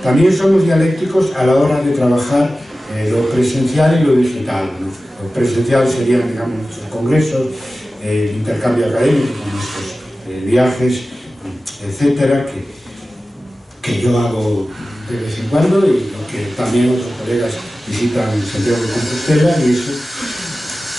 También somos dialécticos a la hora de trabajar lo presencial y lo digital. Lo presencial serían, digamos, nuestros congresos, el intercambio académico, nuestros eh, viajes, etcétera, que, que yo hago de vez en cuando y lo que también otros colegas visitan Santiago de Compostela y eso,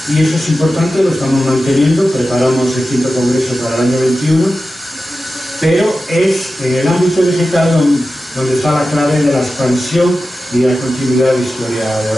y eso es importante, lo estamos manteniendo, preparamos el quinto congreso para el año 21, pero es en el ámbito digital donde, está la clave de la expansión y la continuidad de historia de.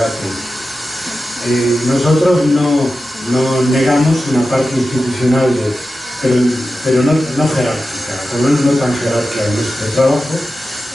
Eh, nosotros no, no, negamos una parte institucional, pero, pero no, no, jerárquica, por lo menos no tan jerárquica en nuestro trabajo,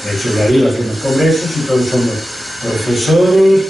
de hecho, de ahí hacemos congresos y todos somos profesores,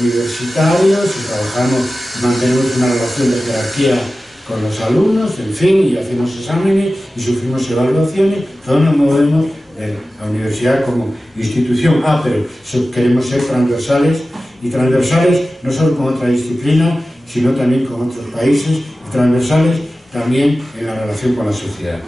universitarios y trabajamos, mantenemos una relación de jerarquía con los alumnos, en fin, y hacemos exámenes y sufrimos evaluaciones, todos nos movemos la universidad como institución. Ah, pero queremos ser transversales, y transversales no solo con otra disciplina, sino también con otros países, y transversales también en la relación con la sociedad.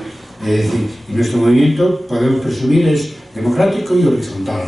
Es decir, y nuestro movimiento, podemos presumir, es democrático y horizontal.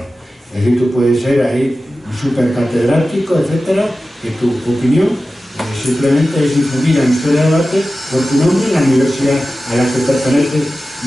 Es decir, tú puedes ser ahí un super catedrático, etcétera, que tu opinión eh, simplemente es influir en historia del arte por tu nombre en la universidad a la que perteneces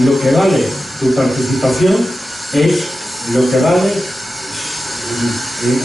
lo que vale tu participación es lo que vale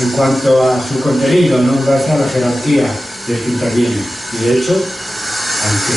en, cuanto a su contenido, no base a la jerarquía de que interviene. Y de hecho, aunque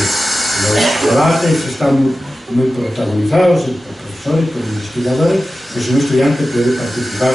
los debates están muy, protagonizados, profesores, por investigadores, pues un estudiante puede participar,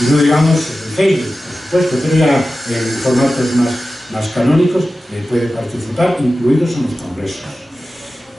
y no digamos en Facebook, por supuesto, pero ya en formatos más, más canónicos eh, puede participar, incluidos en los congresos.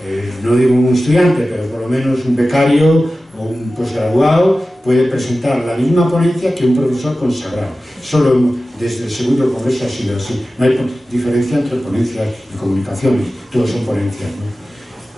Eh, no digo un estudiante, pero por lo menos un becario o un posgraduado puede presentar la misma ponencia que un profesor consagrado. Solo desde el segundo congreso ha sido así. No hay diferencia entre ponencias y comunicaciones, todos son ponencias.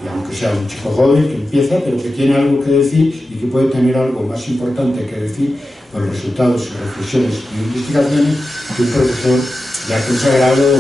y aunque sea un chico joven que empieza, pero que tiene algo que decir y que puede tener algo más importante que decir por resultados, reflexiones y investigaciones que un profesor ya consagrado,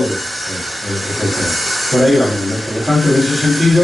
Por ahí vamos. Por lo tanto, en ese sentido,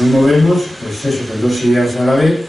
nos movemos, pues eso, con dos ideas a la vez,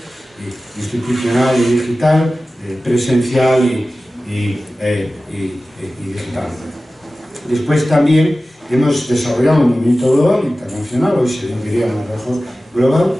institucional y digital, eh, presencial y, y, y digital. Después también hemos desarrollado un movimiento global, internacional, hoy se diría mejor global,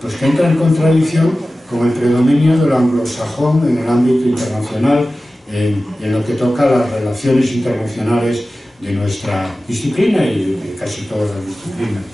pues que entra en contradicción con el predominio de lo anglosajón en el ámbito internacional, en, en, lo que toca las relaciones internacionales de nuestra disciplina y de casi todas las disciplinas.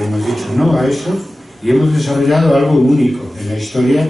Hemos dicho no a eso y hemos desarrollado algo único en la historia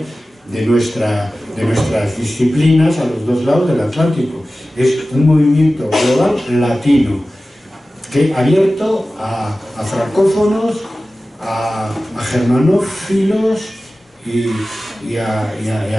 de, nuestra, de nuestras disciplinas a los dos lados del Atlántico. Es un movimiento global latino, que abierto a, francófonos, a, germanófilos y, a,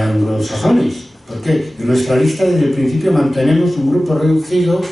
anglosajones. Porque en nuestra lista desde el principio mantenemos un grupo reducido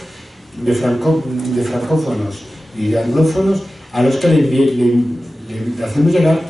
de, francófonos y de anglófonos a los que le, hacemos llegar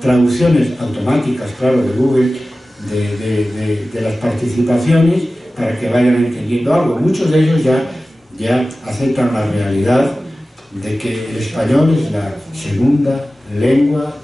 traducciones automáticas, claro, de Google, de, de las participaciones para que vayan entendiendo algo. Muchos de ellos ya ya aceptan la realidad de que el español es la segunda lengua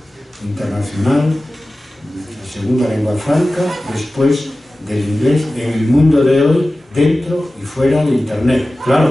internacional, la segunda lengua franca, después del inglés en el mundo de hoy, dentro y fuera de Internet. Claro,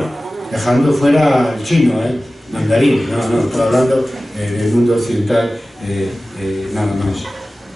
dejando fuera el chino, ¿eh? mandarín, no, no, estoy hablando eh, del mundo occidental, eh, eh, nada más.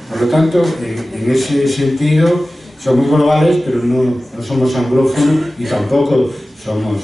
Por lo tanto, en ese sentido, somos globales, pero no, no somos anglófonos y tampoco somos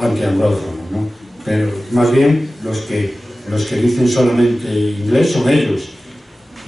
anti-anglófonos, ¿no? Pero más bien los que, los que dicen solamente inglés son ellos.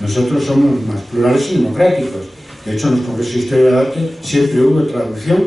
Nosotros somos más plurales y democráticos. De hecho, en los congresos de Historia del Arte siempre hubo traducción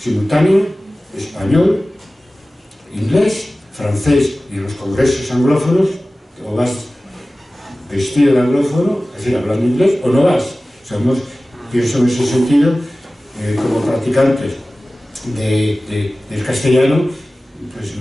simultánea, español, inglés, francés, y en los congresos anglófonos, o vas vestido de anglófono, es decir, hablando inglés, o no vas. Somos, pienso en ese sentido, eh, como practicantes de, del castellano, pues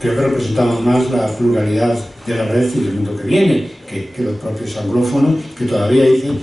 creo que representamos más la pluralidad de la red y del mundo que viene, que, que los propios anglófonos, que todavía dicen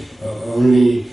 only,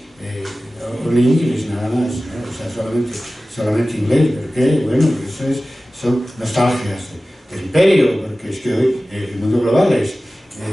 eh, only English, nada más, o sea, solamente, solamente inglés, porque bueno, eso es, son nostalgias del imperio, porque es que hoy el mundo global es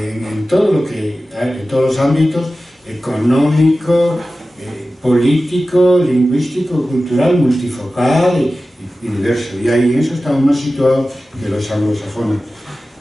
en, todo lo que, en todos los ámbitos, económico, eh, político, lingüístico, cultural, multifocal y, diverso. Y ahí en eso estamos más situados que los anglosajones.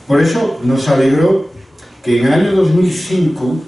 Por eso nos alegró que en el año 2005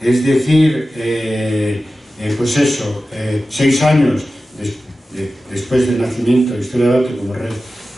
es decir, eh, eh, pues eso, eh, seis años des, de, después del nacimiento de Historia de Debate como red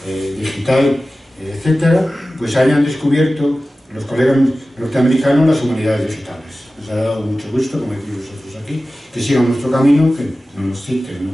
eh, digital, etcétera, pues hayan descubierto los colegas norteamericanos las humanidades digitales. Nos ha dado mucho gusto, como decís vosotros aquí, que sigan nuestro camino, que no nos citen, ¿no?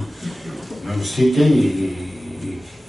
No nos citen y,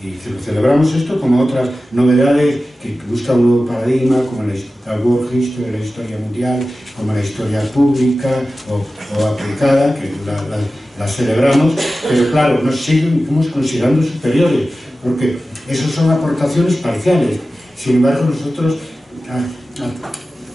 y celebramos esto como otras novedades que buscan un nuevo paradigma, como la, la World History, la historia mundial, como la historia pública o, aplicada, que la, la, la, celebramos, pero claro, nos seguimos considerando superiores, porque esas son aportaciones parciales. Sin embargo, nosotros,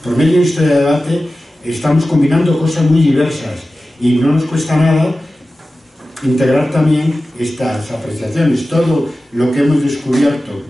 por medio de este debate, estamos combinando cosas muy diversas y no nos cuesta nada integrar también estas apreciaciones. Todo lo que hemos descubierto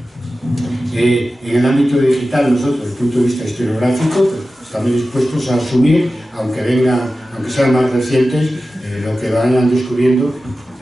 eh, en el ámbito digital nosotros, desde el punto de vista historiográfico, pues, estamos dispuestos a asumir, aunque vengan, aunque sean más recientes, eh, lo que vayan descubriendo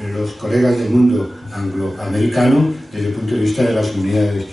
eh, los colegas del mundo angloamericano desde el punto de vista de las comunidades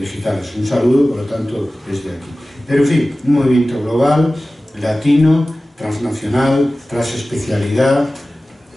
digitales. Un saludo, por lo tanto, desde aquí. Pero, en fin, un movimiento global, latino, transnacional, tras especialidad,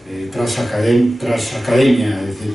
eh, tras, academ tras academia, es decir,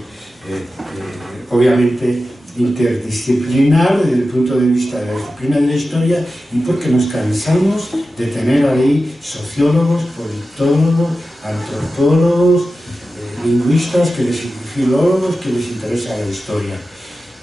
eh, eh, obviamente interdisciplinar desde el punto de vista de la disciplina de la historia y porque nos cansamos de tener ahí sociólogos, politólogos, antropólogos, eh, lingüistas, que les, filólogos que les interesa la historia.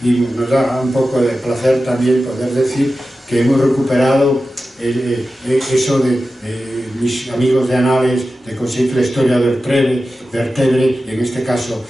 Y nos da un poco de placer también poder decir que hemos recuperado eh, eh, eso de eh, mis amigos de Anales, de conseguir la historia vertebre, vertebre en este caso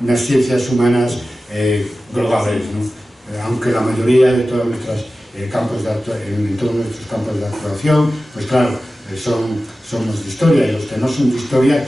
unas ciencias humanas eh, globales, ¿no? Eh, aunque la mayoría de todos nuestros eh, campos de en, todos nuestros campos de actuación, pues claro, eh, son, somos de historia y los que no son de historia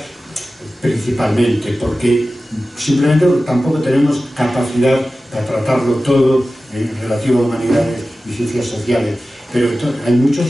principalmente, porque simplemente tampoco tenemos capacidad para tratarlo todo en relativo a humanidades y ciencias sociales, pero hay muchos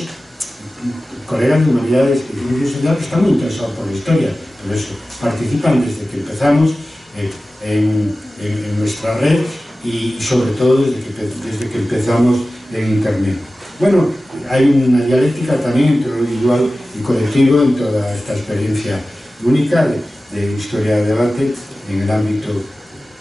colegas de humanidades y sociales que están muy interesados por la historia, por eso participan desde que empezamos eh, en, nuestra red y sobre todo desde que, desde que empezamos en Internet. Bueno, hay una dialéctica también entre lo individual y colectivo en toda esta experiencia única de, de historia de debate en el ámbito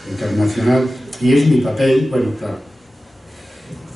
internacional y es mi papel, bueno, claro,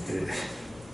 eh,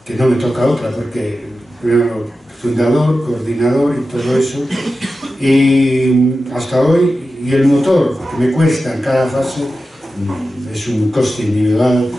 que no me toca otra porque primero fundador, coordinador y todo eso. Y hasta hoy y el motor que me cuesta en cada fase mm, es un coste individual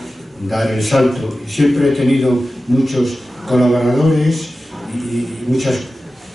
dar el salto. Siempre he tenido muchos colaboradores y muchas,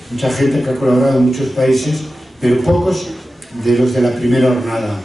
mucha gente que ha colaborado en muchos países pero pocos de los de la primera jornada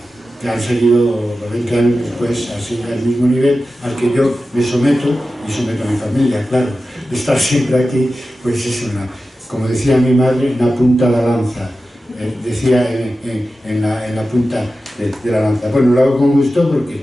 han seguido 20 años después así al mismo nivel al que yo me someto y someto a mi familia, claro. Estar siempre aquí pues es una, como decía mi madre, una punta de lanza. Eh, decía en, la, en, la, punta de, de, la lanza. Bueno, lo hago con gusto porque,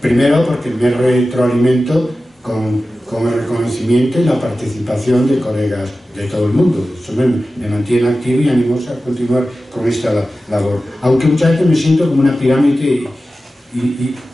primero porque me retroalimento con, con el reconocimiento y la participación de colegas de todo el mundo. Eso me, me mantiene activo y animoso a continuar con esta labor. Aunque muchas veces me siento como una pirámide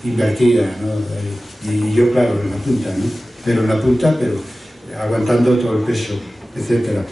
invertida, ¿no? y yo claro, en la punta, ¿no? pero en la punta, pero aguantando todo el peso, etcétera.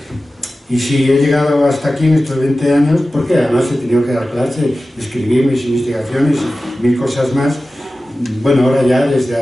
Y si he llegado hasta aquí en estos 20 años, porque además he tenido que dar clase, escribir mis investigaciones y mil cosas más, bueno, ahora ya desde,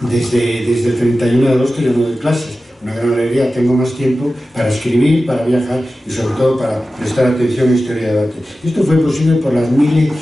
desde, desde el 31 de agosto yo no doy clases. Una gran alegría, tengo más tiempo para escribir, para viajar y sobre todo para prestar atención a historia de debate. Esto fue posible por las miles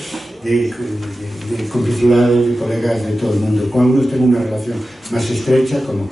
de, de, de, complicidades de colegas de todo el mundo. Con algunos tengo una relación más estrecha, como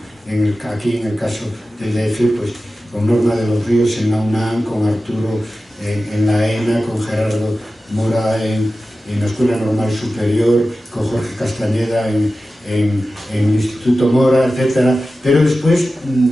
aquí en el caso del DF, pues con Norma de los Ríos en la UNAM, con Arturo en, en la ENA, con Gerardo Mora en, en, la Escuela Normal Superior, con Jorge Castañeda en, en, en Instituto Mora, etc. Pero después, mm,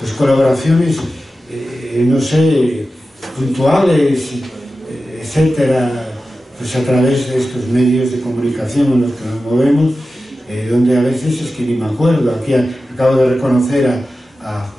pues colaboraciones, eh, no sé, puntuales, eh, etcétera, pues a través de estos medios de comunicación en los que nos movemos, eh, donde a veces es que ni me acuerdo, aquí acabo de reconocer a, a,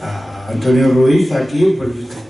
a Antonio Ruiz, aquí,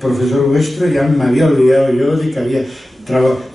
profesor vuestro, ya me había olvidado yo de que había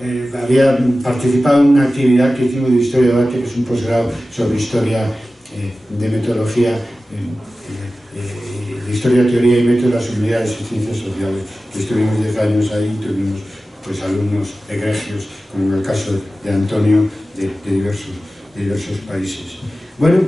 eh, había participado en una actividad que hicimos de Historia de Arte, que es un posgrado sobre historia eh, de metodología de historia, teoría y método de las unidades y ciencias sociales. Estuvimos 10 años ahí, tuvimos pues, alumnos egregios, como en el caso de Antonio, de, diversos, diversos países. Bueno,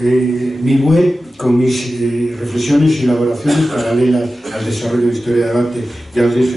eh, mi web con mis eh, reflexiones y elaboraciones paralelas al desarrollo de historia de debate, ya os dije,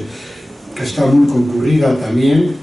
que está muy concurrida también,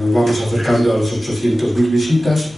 nos vamos acercando a los 800.000 visitas,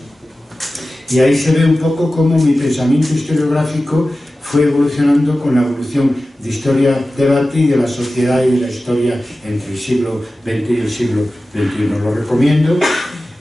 y ahí se ve un poco cómo mi pensamiento historiográfico fue evolucionando con la evolución de historia debate y de la sociedad y de la historia entre el siglo XX y el siglo XXI. Lo recomiendo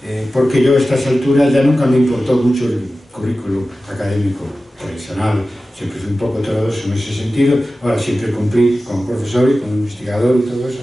eh, porque yo a estas alturas ya nunca me importó mucho el currículo académico tradicional, siempre fui un poco temeroso en ese sentido, ahora siempre cumplí como profesor y como investigador y todo eso,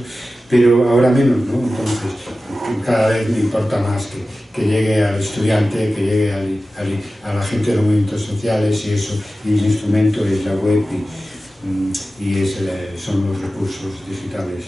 pero ahora menos, ¿no? Entonces, cada vez me importa más que, que llegue al estudiante, que llegue a la gente de los movimientos sociales y eso, y el instrumento es la web y, mm, y es son los recursos digitales.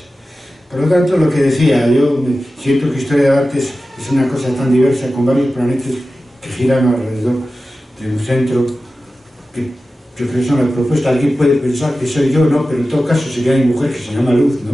Por lo tanto, lo que decía, yo siento que historia de arte es, es una cosa tan diversa, con varios planetas que giran alrededor de un centro que yo creo que es una propuesta. Alguien puede pensar que soy yo, ¿no? Pero en todo caso sería mi mujer que se llama Luz, ¿no?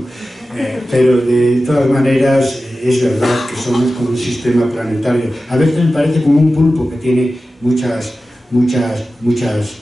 Eh, pero de todas maneras es verdad que somos como un sistema planetario. A veces me parece como un pulpo que tiene muchas, muchas, muchas,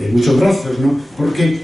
eh, muchos brazos, ¿no? Porque,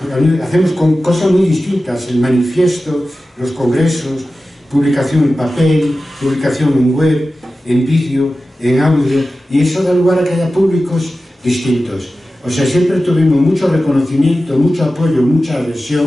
porque hacemos con cosas muy distintas, el manifiesto, los congresos, publicación en papel, publicación en web, en vídeo, en audio, y eso da lugar a que haya públicos distintos. O sea, siempre tuvimos mucho reconocimiento, mucho apoyo, mucha adhesión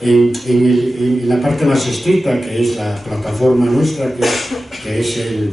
en, en, la parte más estricta, que es la plataforma nuestra, que, es el,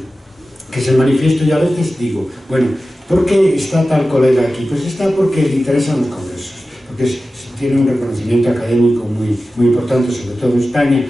que es el manifiesto, y a veces digo, bueno, ¿por qué está tal colega aquí? Pues está porque le interesan los congresos, porque tiene un reconocimiento académico muy, muy importante, sobre todo en España,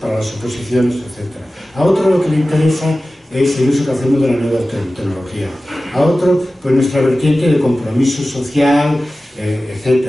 para las oposiciones, etc. A otro lo que le interesa es el uso que hacemos de la nueva tecnología. A otro, pues nuestra vertiente de compromiso social, eh, etc.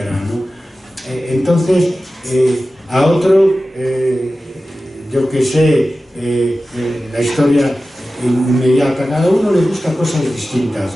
Eh, entonces, eh, a otro, yo que sé, la historia inmediata, cada uno le gusta cosas distintas.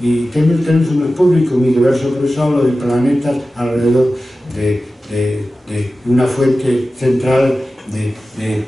Y tenemos, tenemos un público muy diverso, por eso hablo de planetas alrededor de, una fuente central de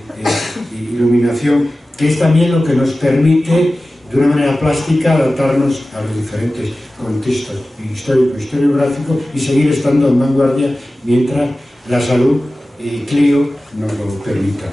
iluminación que es también lo que nos permite de una manera plástica adaptarnos a los diferentes contextos histórico, historiográfico y seguir estando en vanguardia mientras la salud y Clio nos lo permitan.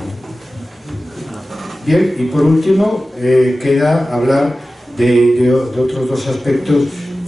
Bien, y por último eh, queda hablar de, otros dos aspectos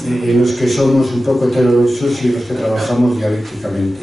eh, en los que somos un poco heterodoxos y en los que trabajamos dialécticamente,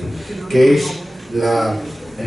que es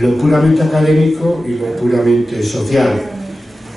lo puramente académico y lo puramente social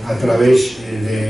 a través eh, de,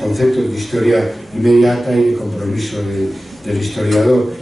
conceptos de historia inmediata y de compromiso del historiador.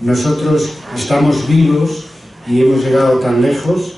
Nosotros estamos vivos y hemos llegado tan lejos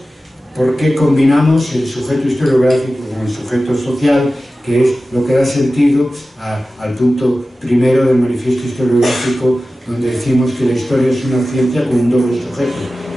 porque combinamos el sujeto historiográfico con el sujeto social, que es lo que da sentido al punto primero del manifiesto historiográfico, donde decimos que la historia es una ciencia con un doble sujeto,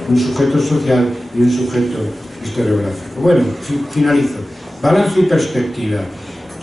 un sujeto social y un sujeto historiográfico. Bueno, finalizo. Balance y perspectiva.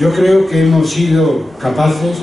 Yo creo que hemos sido capaces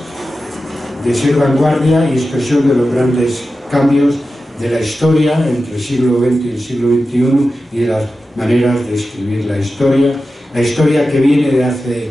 de ser vanguardia y expresión de los grandes cambios de la historia entre el siglo XX y el siglo XXI y de las maneras de escribir la historia. La historia que viene de hace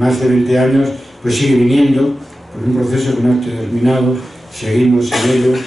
más de 20 años, pues sigue viniendo, por un proceso que no ha terminado, seguimos en ello.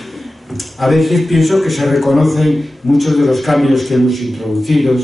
A veces pienso que se reconocen muchos de los cambios que hemos introducido,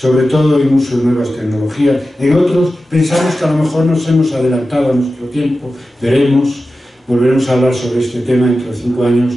sobre todo en uso de nuevas tecnologías. En otros pensamos que a lo mejor nos hemos adelantado a nuestro tiempo, veremos, volveremos a hablar sobre este tema dentro de cinco años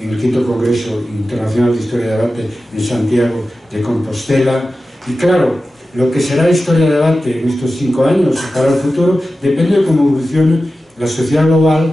en el quinto Congreso Internacional de Historia de Debate en Santiago de Compostela. Y claro, lo que será Historia de Debate en estos cinco años para el futuro depende de cómo evolucione la sociedad global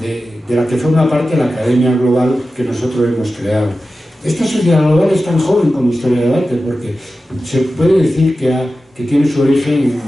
de la que forma parte la Academia Global que nosotros hemos creado. Esta sociedad global es tan joven como historia de arte, porque se puede decir que, que tiene su origen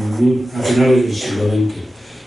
a finales del siglo XX.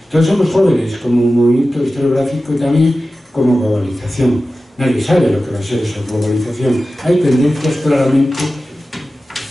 Entonces somos jóvenes como movimiento historiográfico y también como globalización. Nadie sabe lo que va a ser esa globalización. Hay tendencias claramente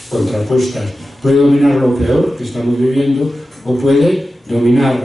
contrapuestas. Puede dominar lo peor que estamos viviendo o puede dominar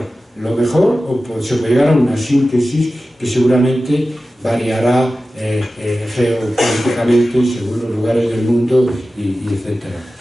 lo mejor o se puede llegar a una síntesis que seguramente variará eh, eh, geopolíticamente según los lugares del mundo y, y etcétera.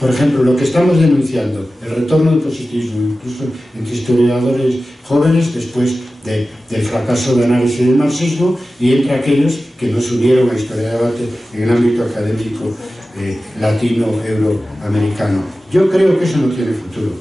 Por ejemplo, lo que estamos denunciando, el retorno del positivismo, incluso entre historiadores jóvenes, después de, del fracaso de análisis del marxismo, y entre aquellos que nos unieron a historia de debate en el ámbito académico eh, latino-euroamericano. Yo creo que eso no tiene futuro,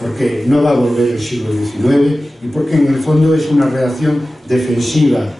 porque no va a volver el siglo XIX y porque en el fondo es una reacción defensiva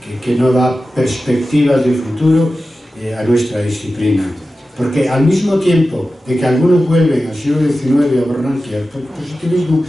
que, que no da perspectivas de futuro eh, a nuestra disciplina. Porque al mismo tiempo de que algunos vuelven al siglo XIX a Bornancia al positivismo,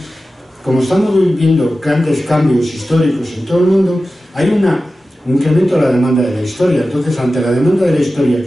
como estamos viviendo grandes cambios históricos en todo el mundo, hay una, un incremento de la demanda de la historia. Entonces, ante la demanda de la historia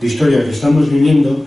de historia que estamos viviendo,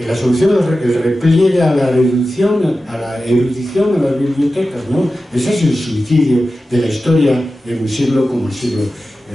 eh, la solución es el repliegue a la erudición, a la erudición, a las bibliotecas, ¿no? Ese es el suicidio de la historia en un siglo como el siglo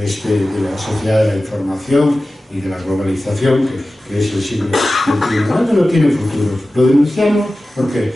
este, de la sociedad de la información y de la globalización, que, que es el siglo XXI. No tiene futuro. Lo denunciamos porque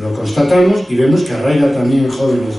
lo constatamos y vemos que arraiga también en jóvenes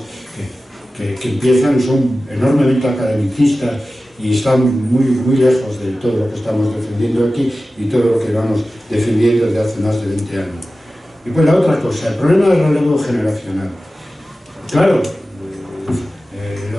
que, que, que empiezan, son enormemente academicistas y están muy, muy lejos de todo lo que estamos defendiendo aquí y todo lo que vamos defendiendo desde hace más de 20 años. Y pues la otra cosa, el problema del relevo generacional. Claro, eh,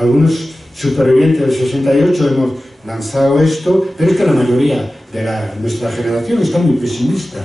algunos supervivientes del 68 hemos lanzado esto, pero es que la mayoría de nuestra generación está muy pesimista.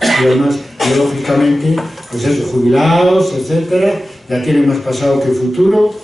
Y además, biológicamente, pues eso, jubilados, etcétera, ya tienen más pasado que futuro.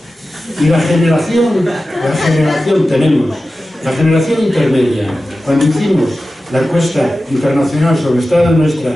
Y la generación, la generación tenemos, la generación intermedia. Cuando hicimos la encuesta internacional sobre estado de nuestra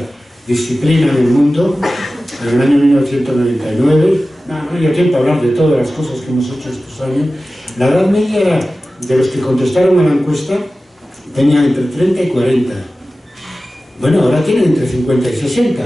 disciplina en el mundo, en el año 1999, no, hay tiempo a hablar de todas las cosas que hemos hecho estos años, la edad media de los que contestaron a la encuesta tenían entre 30 y 40. Bueno, ahora tienen entre 50 y 60.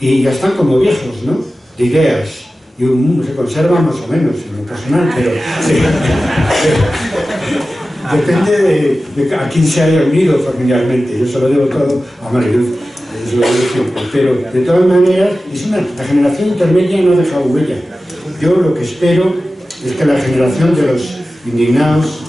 Y ya están como viejos, ¿no? De ideas. Y un, se conserva más o menos en lo personal, pero... depende de, a quién se haya unido familiarmente. Yo se lo debo todo a Mariluz. Pero de todas maneras, es una, la generación intermedia no ha dejado huella. Yo lo que espero es que la generación de los indignados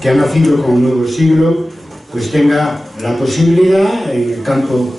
que ha nacido con un nuevo siglo, pues tenga la posibilidad en el campo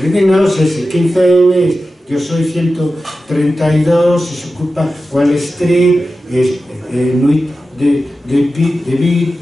de indignados es el 15M, yo soy 132, se ocupa Wall Street, es eh, Nuit de, de, de,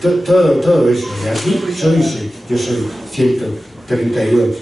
to, todo, todo eso. Y aquí soy, yo soy 132.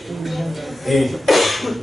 Eh,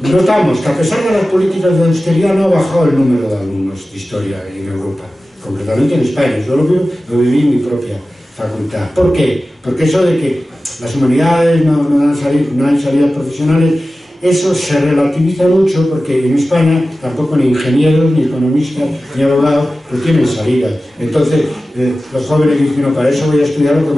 notamos que a pesar de las políticas de austeridad no ha bajado el número de alumnos de historia en Europa, concretamente en España. Yo lo, vivo, lo viví en mi propia facultad. ¿Por qué? Porque eso de que las humanidades no, no, han, salido, no han salido profesionales eso se relativiza mucho porque en España tampoco ni ingenieros, ni economistas, ni abogados pues tienen salidas. Entonces, eh, los jóvenes dicen, no, para eso voy a estudiar lo que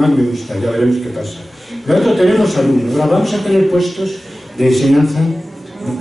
más me gusta, ya veremos qué pasa. Luego tenemos alumnos, ahora vamos a tener puestos de enseñanza,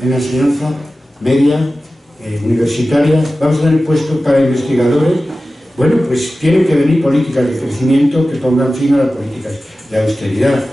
en la enseñanza media, eh, universitaria, vamos a tener puestos para investigadores, bueno, pues tienen que venir políticas de crecimiento que pongan fin a las políticas de austeridad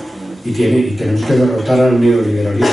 y, tenemos que derrotar al neoliberalismo.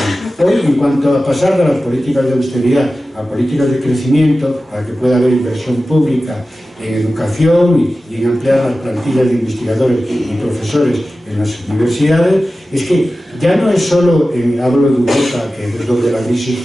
Hoy, en cuanto a pasar de las políticas de austeridad a políticas de crecimiento, para que pueda haber inversión pública en educación y, y en ampliar las plantillas de investigadores y profesores en las universidades, es que ya no es solo, en, hablo de Europa, que es donde la crisis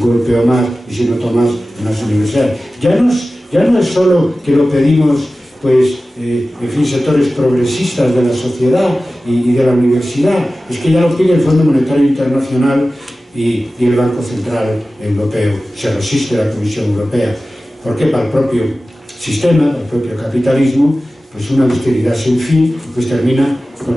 golpeó más y se notó más en las universidades. Ya no es, ya no es solo que lo pedimos pues, eh, en fin, sectores progresistas de la sociedad y, de la universidad, es que ya lo pide el Fondo Monetario Internacional y, el Banco Central Europeo, se resiste la Comisión Europea. ¿Por qué? Para el propio sistema, para el propio capitalismo, pues una austeridad sin fin, pues termina con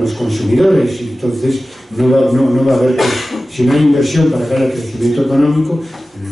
los consumidores y entonces no va, no, no va a haber, si no hay inversión para que haya crecimiento económico,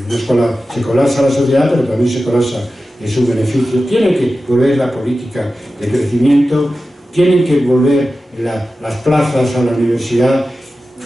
no es cola, se colapsa la sociedad, pero también se colapsa en su beneficio. Tiene que volver la política de crecimiento, tienen que volver la, las plazas a la universidad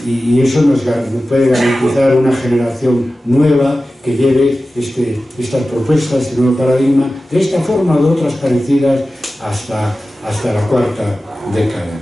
y, eso nos, nos, puede garantizar una generación nueva que lleve este, estas propuestas, este nuevo paradigma, de esta forma o de otras parecidas hasta, hasta la cuarta década.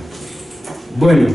Bueno,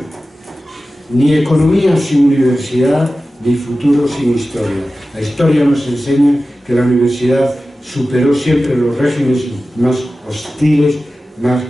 ni economía sin universidad, ni futuro sin historia. La historia nos enseña que la universidad superó siempre los regímenes más hostiles, más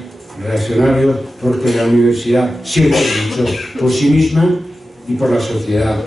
reaccionarios, porque la universidad siempre luchó por sí misma y por la sociedad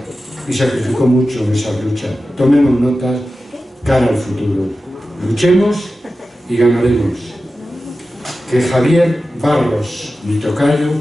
y sacrificó mucho en esa lucha. Tomemos notas cara al futuro. Luchemos y ganaremos. Que Javier Barros, mi tocayo,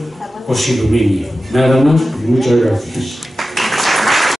os ilumine. Nada más y muchas gracias.